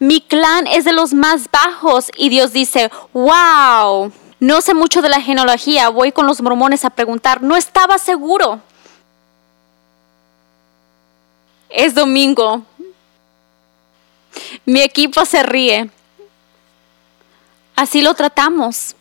mi clan es de los más bajos. Y Dios dice, wow, no sé mucho de la genealogía, voy con los mormones a preguntar, no estaba seguro. Es domingo. Mi equipo se ríe. Así lo tratamos.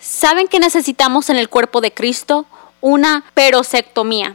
¿Saben que necesitamos en el cuerpo de Cristo? Una perosectomía.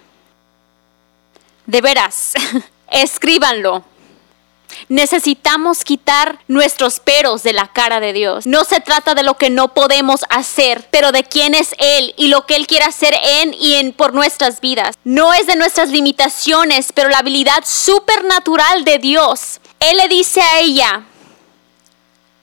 De veras, escríbanlo. Necesitamos quitar nuestros peros de la cara de Dios. No se trata de lo que no podemos hacer, pero de quién es Él y lo que Él quiere hacer en y en por nuestras vidas. No es de nuestras limitaciones, pero la habilidad supernatural de Dios. Él le dice a ella,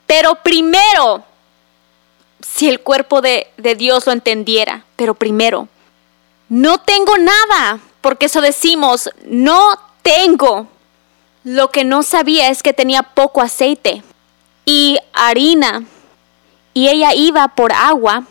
pero primero, si el cuerpo de, Dios lo entendiera, pero primero, no tengo nada, porque eso decimos, no tengo. Lo que no sabía es que tenía poco aceite y harina, y ella iba por agua.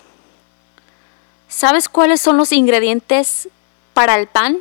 ¿Sabes cuáles son los ingredientes para el pan?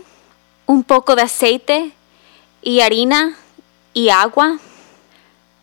Un poco de aceite y harina y agua.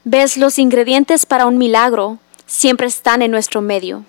Ves, los ingredientes para un milagro siempre están en nuestro medio.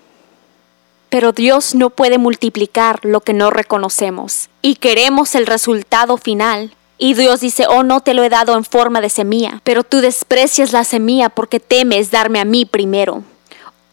Pero Dios no puede multiplicar lo que no reconocemos y queremos el resultado final. Y Dios dice, oh, no te lo he dado en forma de semilla, pero tú desprecias la semilla porque temes darme a mí primero.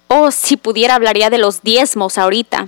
Oh, si pudiera hablaría de los diezmos ahorita.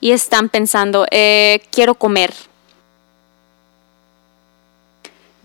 Y están pensando, eh, quiero comer.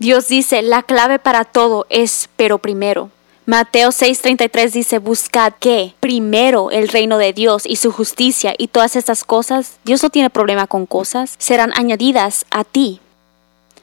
Dios dice, la clave para todo es pero primero. Mateo 6:33 dice, buscad que primero el reino de Dios y su justicia y todas estas cosas, Dios no tiene problema con cosas, serán añadidas a ti.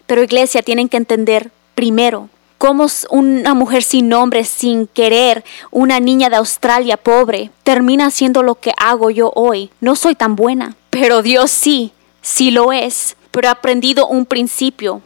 Pero iglesia, tienen que entender primero cómo una mujer sin nombre, sin querer, una niña de Australia pobre, termina haciendo lo que hago yo hoy. No soy tan buena, pero Dios sí, sí lo es. Pero he aprendido un principio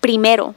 primero.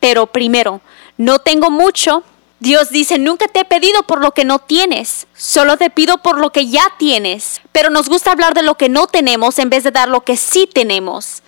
Pero primero, no tengo mucho. Dios dice, nunca te he pedido por lo que no tienes, solo te pido por lo que ya tienes. Pero nos gusta hablar de lo que no tenemos en vez de dar lo que sí tenemos.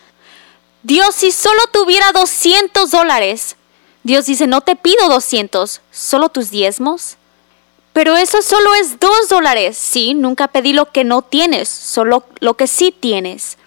Dios, si solo tuviera 200 dólares, Dios dice, no te pido 200, solo tus diezmos. Pero eso solo es 2 dólares. Sí, nunca pedí lo que no tienes, solo lo que sí tienes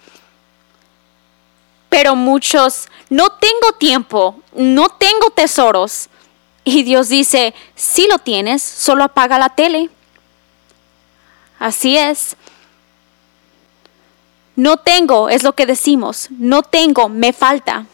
pero muchos, no tengo tiempo, no tengo tesoros. Y Dios dice, si lo tienes, solo apaga la tele. Así es. No tengo, es lo que decimos, no tengo, me falta.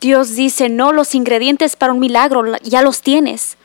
Dios dice, no, los ingredientes para un milagro ya los tienes.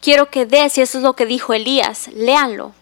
Quiero que des, y eso es lo que dijo Elías, léanlo,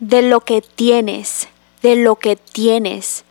de lo que tienes, de lo que tienes.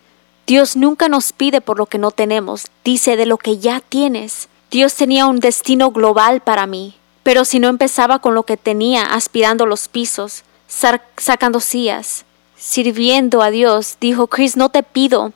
Dios nunca nos pide por lo que no tenemos, dice de lo que ya tienes. Dios tenía un destino global para mí, pero si no empezaba con lo que tenía, aspirando los pisos, sacando sillas, sirviendo a Dios, dijo Chris, no te pido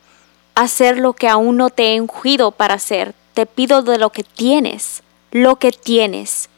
hacer lo que aún no te he ungido para hacer, te pido de lo que tienes, lo que tienes.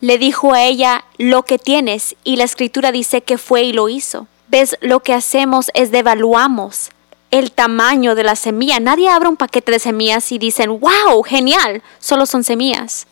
Le dijo a ella lo que tienes y la escritura dice que fue y lo hizo. ¿Ves? Lo que hacemos es devaluamos el tamaño de la semilla. Nadie abre un paquete de semillas y dicen, wow, genial, solo son semillas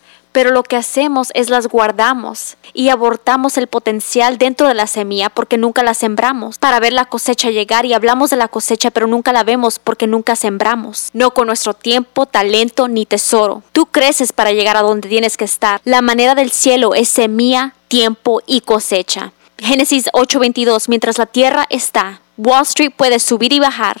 pero lo que hacemos es las guardamos y abortamos el potencial dentro de la semilla porque nunca la sembramos para ver la cosecha llegar y hablamos de la cosecha pero nunca la vemos porque nunca sembramos, no con nuestro tiempo, talento ni tesoro. Tú creces para llegar a donde tienes que estar. La manera del cielo es semilla, tiempo y cosecha. Génesis 8:22, mientras la tierra está, Wall Street puede subir y bajar,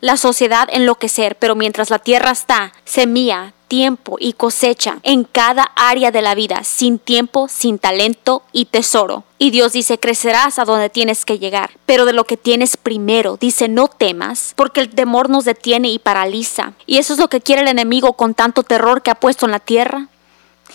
la sociedad enloquecer, pero mientras la tierra está, semilla, tiempo y cosecha en cada área de la vida, sin tiempo, sin talento y tesoro. Y Dios dice, crecerás a donde tienes que llegar, pero de lo que tienes primero, dice, no temas, porque el temor nos detiene y paraliza. Y eso es lo que quiere el enemigo con tanto terror que ha puesto en la tierra.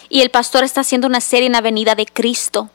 Y el pastor está haciendo una serie en la venida de Cristo.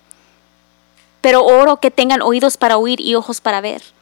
Pero oro que tengan oídos para oír y ojos para ver.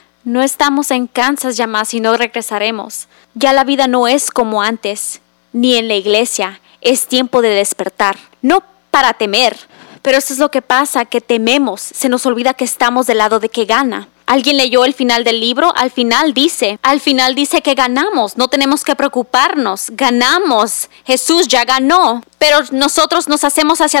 No estamos en Kansas ya más y no regresaremos. Ya la vida no es como antes ni en la iglesia. Es tiempo de despertar, no para temer. Pero eso es lo que pasa, que tememos, se nos olvida que estamos del lado de que gana. ¿Alguien leyó el final del libro? Al final dice, al final dice que ganamos, no tenemos que preocuparnos, ganamos, Jesús ya ganó, pero nosotros nos hacemos hacia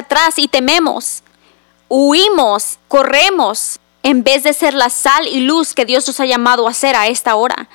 atrás y tememos, huimos, corremos, en vez de ser la sal y luz que Dios nos ha llamado a ser a esta hora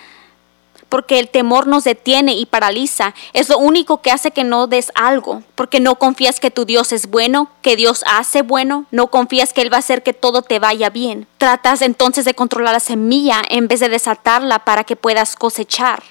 porque el temor nos detiene y paraliza. Es lo único que hace que no des algo, porque no confías que tu Dios es bueno, que Dios hace bueno, no confías que Él va a hacer que todo te vaya bien. Tratas entonces de controlar la semilla en vez de desatarla para que puedas cosechar.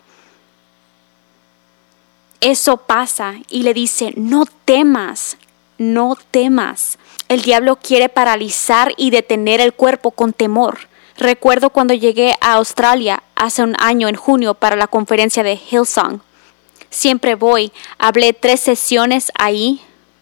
Eso pasa y le dice, no temas, no temas. El diablo quiere paralizar y detener el cuerpo con temor. Recuerdo cuando llegué a Australia hace un año en junio para la conferencia de Hillsong. Siempre voy, hablé tres sesiones ahí.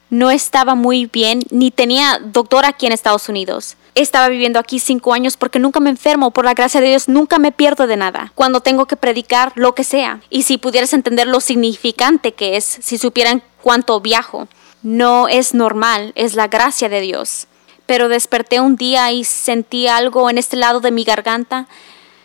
No estaba muy bien, ni tenía doctor aquí en Estados Unidos. Estaba viviendo aquí cinco años porque nunca me enfermo, por la gracia de Dios nunca me pierdo de nada. Cuando tengo que predicar, lo que sea. Y si pudieras entender lo significante que es, si supieran cuánto viajo. No es normal, es la gracia de Dios pero desperté un día y sentí algo en este lado de mi garganta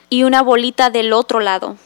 y una bolita del otro lado.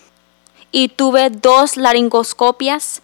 Y tuve dos laringoscopias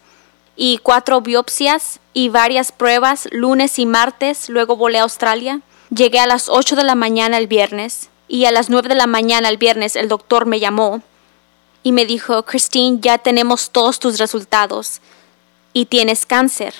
y cuatro biopsias y varias pruebas lunes y martes, luego volé a Australia. Llegué a las 8 de la mañana el viernes y a las 9 de la mañana el viernes el doctor me llamó y me dijo, Christine, ya tenemos todos tus resultados y tienes cáncer.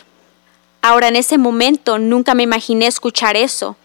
Ahora en ese momento nunca me imaginé escuchar eso,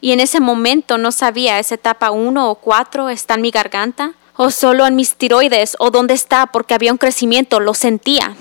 y en ese momento no sabía, ¿es etapa 1 o 4 está en mi garganta? ¿O solo en mis tiroides? ¿O dónde está? Porque había un crecimiento, lo sentía.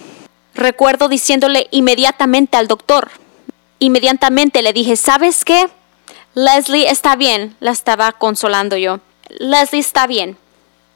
Recuerdo diciéndole inmediatamente al doctor. Inmediatamente le dije, ¿sabes qué? Leslie está bien, la estaba consolando yo. Leslie está bien.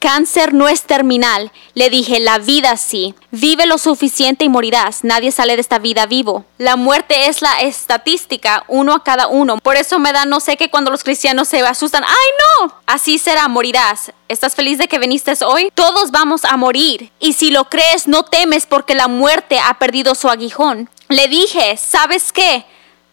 Cáncer no es terminal. Le dije, la vida sí. Vive lo suficiente y morirás. Nadie sale de esta vida vivo. La muerte es la estadística, uno a cada uno. Por eso me da no sé qué cuando los cristianos se asustan. ¡Ay, no! Así será, morirás. ¿Estás feliz de que viniste hoy? Todos vamos a morir. Y si lo crees, no temes porque la muerte ha perdido su aguijón. Le dije, ¿sabes qué?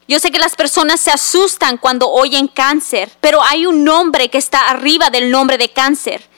Yo sé que las personas se asustan cuando oyen cáncer, pero hay un nombre que está arriba del nombre de cáncer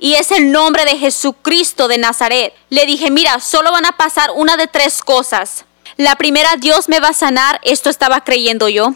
y es el nombre de Jesucristo de Nazaret. Le dije, mira, solo van a pasar una de tres cosas. La primera, Dios me va a sanar, esto estaba creyendo yo.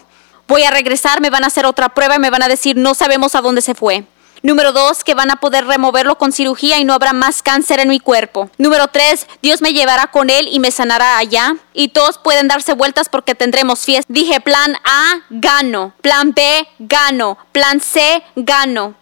Voy a regresar, me van a hacer otra prueba y me van a decir, no sabemos a dónde se fue. Número dos, que van a poder removerlo con cirugía y no habrá más cáncer en mi cuerpo. Número tres, Dios me llevará con él y me sanará allá. Y todos pueden darse vueltas porque tendremos fiesta. Dije, plan A, gano. Plan B, gano. Plan C, gano.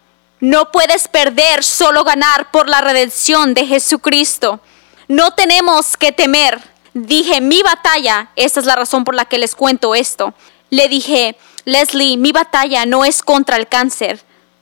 No puedes perder, solo ganar por la redención de Jesucristo. No tenemos que temer. Dije, mi batalla, esta es la razón por la que les cuento esto. Le dije, Leslie, mi batalla no es contra el cáncer,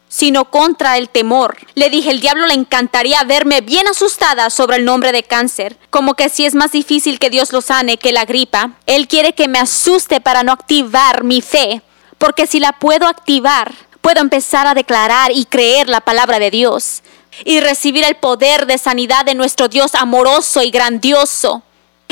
sino contra el temor. Le dije, el diablo le encantaría verme bien asustada sobre el nombre de cáncer, como que si es más difícil que Dios lo sane que la gripa. Él quiere que me asuste para no activar mi fe, porque si la puedo activar, puedo empezar a declarar y creer la palabra de Dios y recibir el poder de sanidad de nuestro Dios amoroso y grandioso.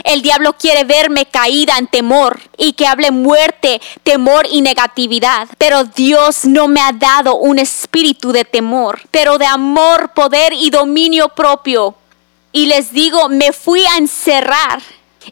El diablo quiere verme caída en temor y que hable muerte, temor y negatividad. Pero Dios no me ha dado un espíritu de temor, pero de amor, poder y dominio propio. Y les digo, me fui a encerrar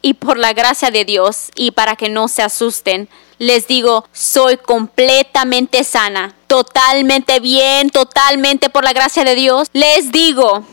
y por la gracia de Dios y para que no se asusten, les digo, soy completamente sana, totalmente bien, totalmente por la gracia de Dios. Les digo,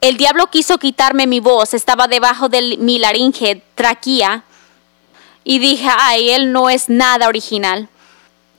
el diablo quiso quitarme mi voz, estaba debajo de mi laringe, traquía, y dije, ay, él no es nada original,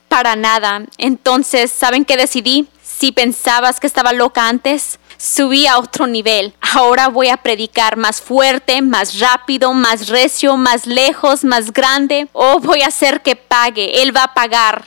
para nada. Entonces, ¿saben qué decidí? Si pensabas que estaba loca antes, subí a otro nivel. Ahora voy a predicar más fuerte, más rápido, más recio, más lejos, más grande. O voy a hacer que pague. Él va a pagar.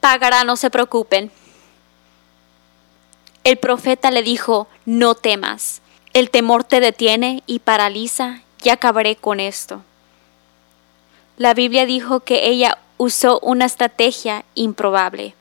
Pagará, no se preocupen. El profeta le dijo, no temas. El temor te detiene y paraliza, ya acabaré con esto. La Biblia dijo que ella usó una estrategia improbable.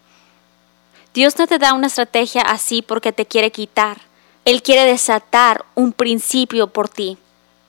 Dios no te da una estrategia así porque te quiere quitar. Él quiere desatar un principio por ti.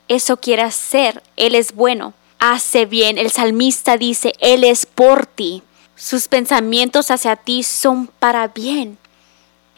Eso quiere hacer. Él es bueno. Hace bien. El salmista dice, Él es por ti. Sus pensamientos hacia ti son para bien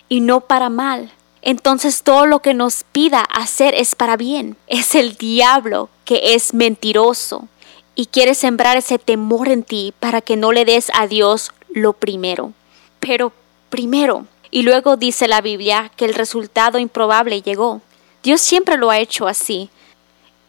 y no para mal entonces todo lo que nos pida hacer es para bien. Es el diablo que es mentiroso y quiere sembrar ese temor en ti para que no le des a Dios lo primero. Pero primero, y luego dice la Biblia que el resultado improbable llegó. Dios siempre lo ha hecho así.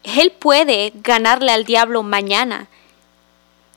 Él puede ganarle al diablo mañana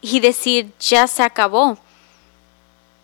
y decir, ya se acabó.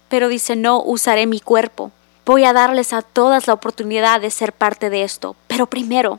Pero dice, no usaré mi cuerpo Voy a darles a todas la oportunidad de ser parte de esto. Pero primero,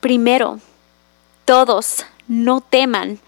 primero, todos no teman.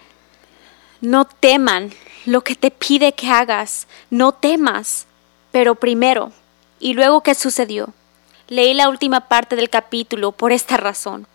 No teman lo que te pide que hagas. No temas. Pero primero, ¿y luego qué sucedió? Leí la última parte del capítulo por esta razón.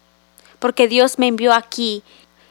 Porque Dios me envió aquí.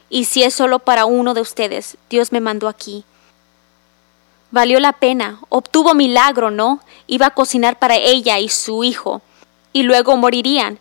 Y si es solo para uno de ustedes, Dios me mandó aquí Valió la pena, obtuvo milagro, ¿no? Iba a cocinar para ella y su hijo, y luego morirían.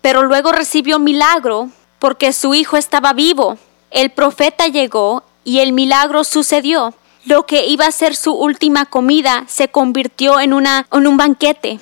Pero luego recibió milagro porque su hijo estaba vivo. El profeta llegó y el milagro sucedió. Lo que iba a ser su última comida se convirtió en, una, en un banquete.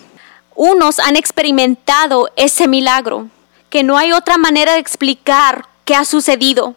Unos han experimentado ese milagro, que no hay otra manera de explicar qué ha sucedido.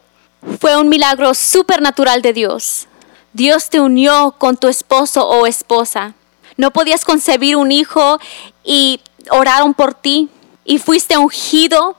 Fue un milagro supernatural de Dios. Dios te unió con tu esposo o esposa. No podías concebir un hijo y oraron por ti y fuiste ungido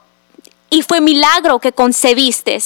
y fue milagro que concebiste.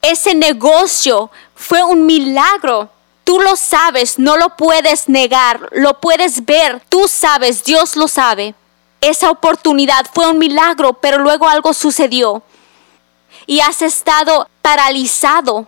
Ese negocio fue un milagro. Tú lo sabes, no lo puedes negar, lo puedes ver, tú sabes, Dios lo sabe. Esa oportunidad fue un milagro, pero luego algo sucedió y has estado paralizado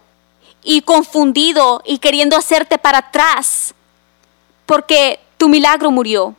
y confundido y queriendo hacerte para atrás porque tu milagro murió.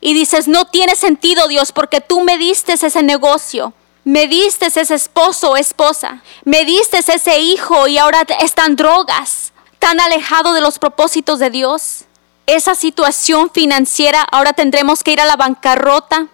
Y dices, no tiene sentido Dios porque tú me diste ese negocio, me diste ese esposo o esposa, me diste ese hijo y ahora están drogas, tan alejado de los propósitos de Dios. Esa situación financiera, ahora tendremos que ir a la bancarrota.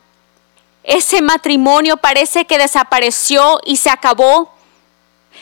Ese matrimonio parece que desapareció y se acabó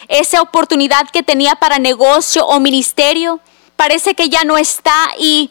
esa oportunidad que tenía para negocio o ministerio, parece que ya no está y,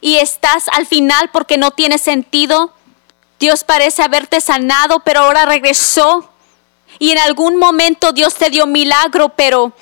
y estás al final porque no tiene sentido. Dios parece haberte sanado, pero ahora regresó. Y en algún momento Dios te dio milagro, pero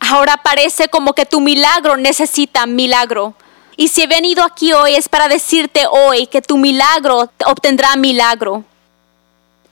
ahora parece como que tu milagro necesita milagro. Y si he venido aquí hoy es para decirte hoy que tu milagro obtendrá milagro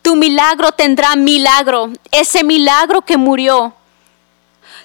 tu milagro tendrá milagro, ese milagro que murió,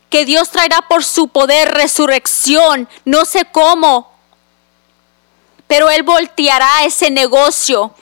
que Dios traerá por su poder resurrección, no sé cómo, pero Él volteará ese negocio.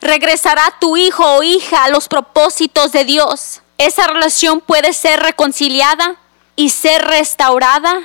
Regresará tu hijo o hija a los propósitos de Dios. Esa relación puede ser reconciliada y ser restaurada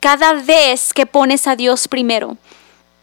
cada vez que pones a Dios primero.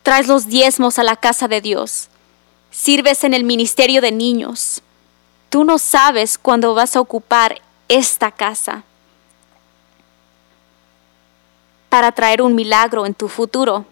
Traes los diezmos a la casa de Dios sirves en el ministerio de niños. Tú no sabes cuándo vas a ocupar esta casa para traer un milagro en tu futuro.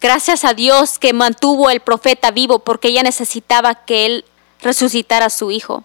Gracias a Dios que mantuvo el profeta vivo porque ella necesitaba que él resucitara a su hijo.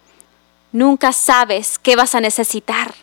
Nunca sabes qué vas a necesitar.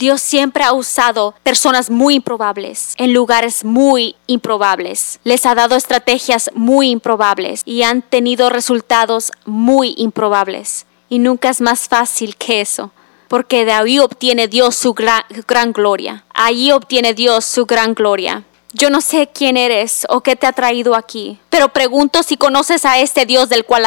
Dios siempre ha usado personas muy improbables en lugares muy improbables. Les ha dado estrategias muy improbables y han tenido resultados muy improbables. Y nunca es más fácil que eso, porque de ahí obtiene Dios su gran, gloria. Ahí obtiene Dios su gran gloria. Yo no sé quién eres o qué te ha traído aquí, pero pregunto si conoces a este Dios del cual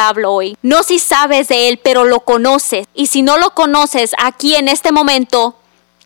hablo hoy. No si sabes de Él, pero lo conoces. Y si no lo conoces, aquí en este momento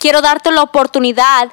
quiero darte la oportunidad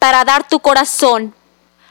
para dar tu corazón,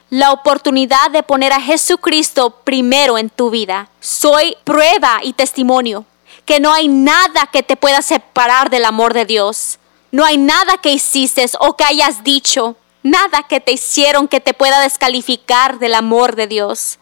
la oportunidad de poner a Jesucristo primero en tu vida. Soy prueba y testimonio que no hay nada que te pueda separar del amor de Dios. No hay nada que hiciste o que hayas dicho, nada que te hicieron que te pueda descalificar del amor de Dios.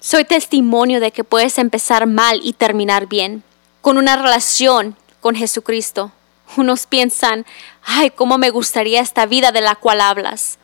Soy testimonio de que puedes empezar mal y terminar bien, con una relación con Jesucristo. Unos piensan, ay, cómo me gustaría esta vida de la cual hablas.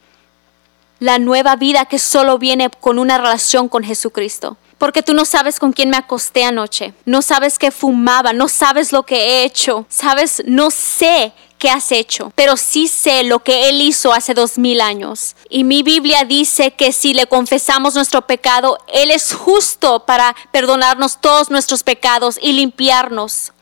La nueva vida que solo viene con una relación con Jesucristo. Porque tú no sabes con quién me acosté anoche, no sabes qué fumaba, no sabes lo que he hecho, sabes, no sé qué has hecho, pero sí sé lo que Él hizo hace dos mil años. Y mi Biblia dice que si le confesamos nuestro pecado, Él es justo para perdonarnos todos nuestros pecados y limpiarnos.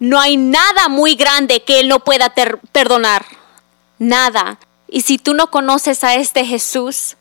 No hay nada muy grande que Él no pueda perdonar. Nada. Y si tú no conoces a este Jesús,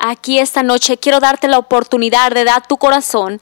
aquí esta noche quiero darte la oportunidad de dar tu corazón,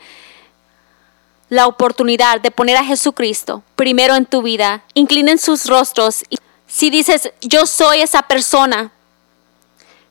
la oportunidad de poner a Jesucristo primero en tu vida. Inclinen sus rostros. Si dices, yo soy esa persona,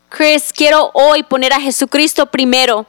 Chris, quiero hoy poner a Jesucristo primero.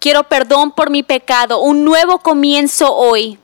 Quiero perdón por mi pecado, un nuevo comienzo hoy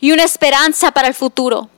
y una esperanza para el futuro.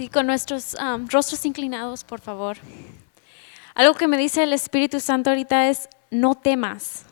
Sí, con nuestros rostros inclinados, por favor. Algo que me dice el Espíritu Santo ahorita es, no temas,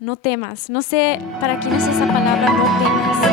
no temas. No sé para quién es esa palabra, no temas.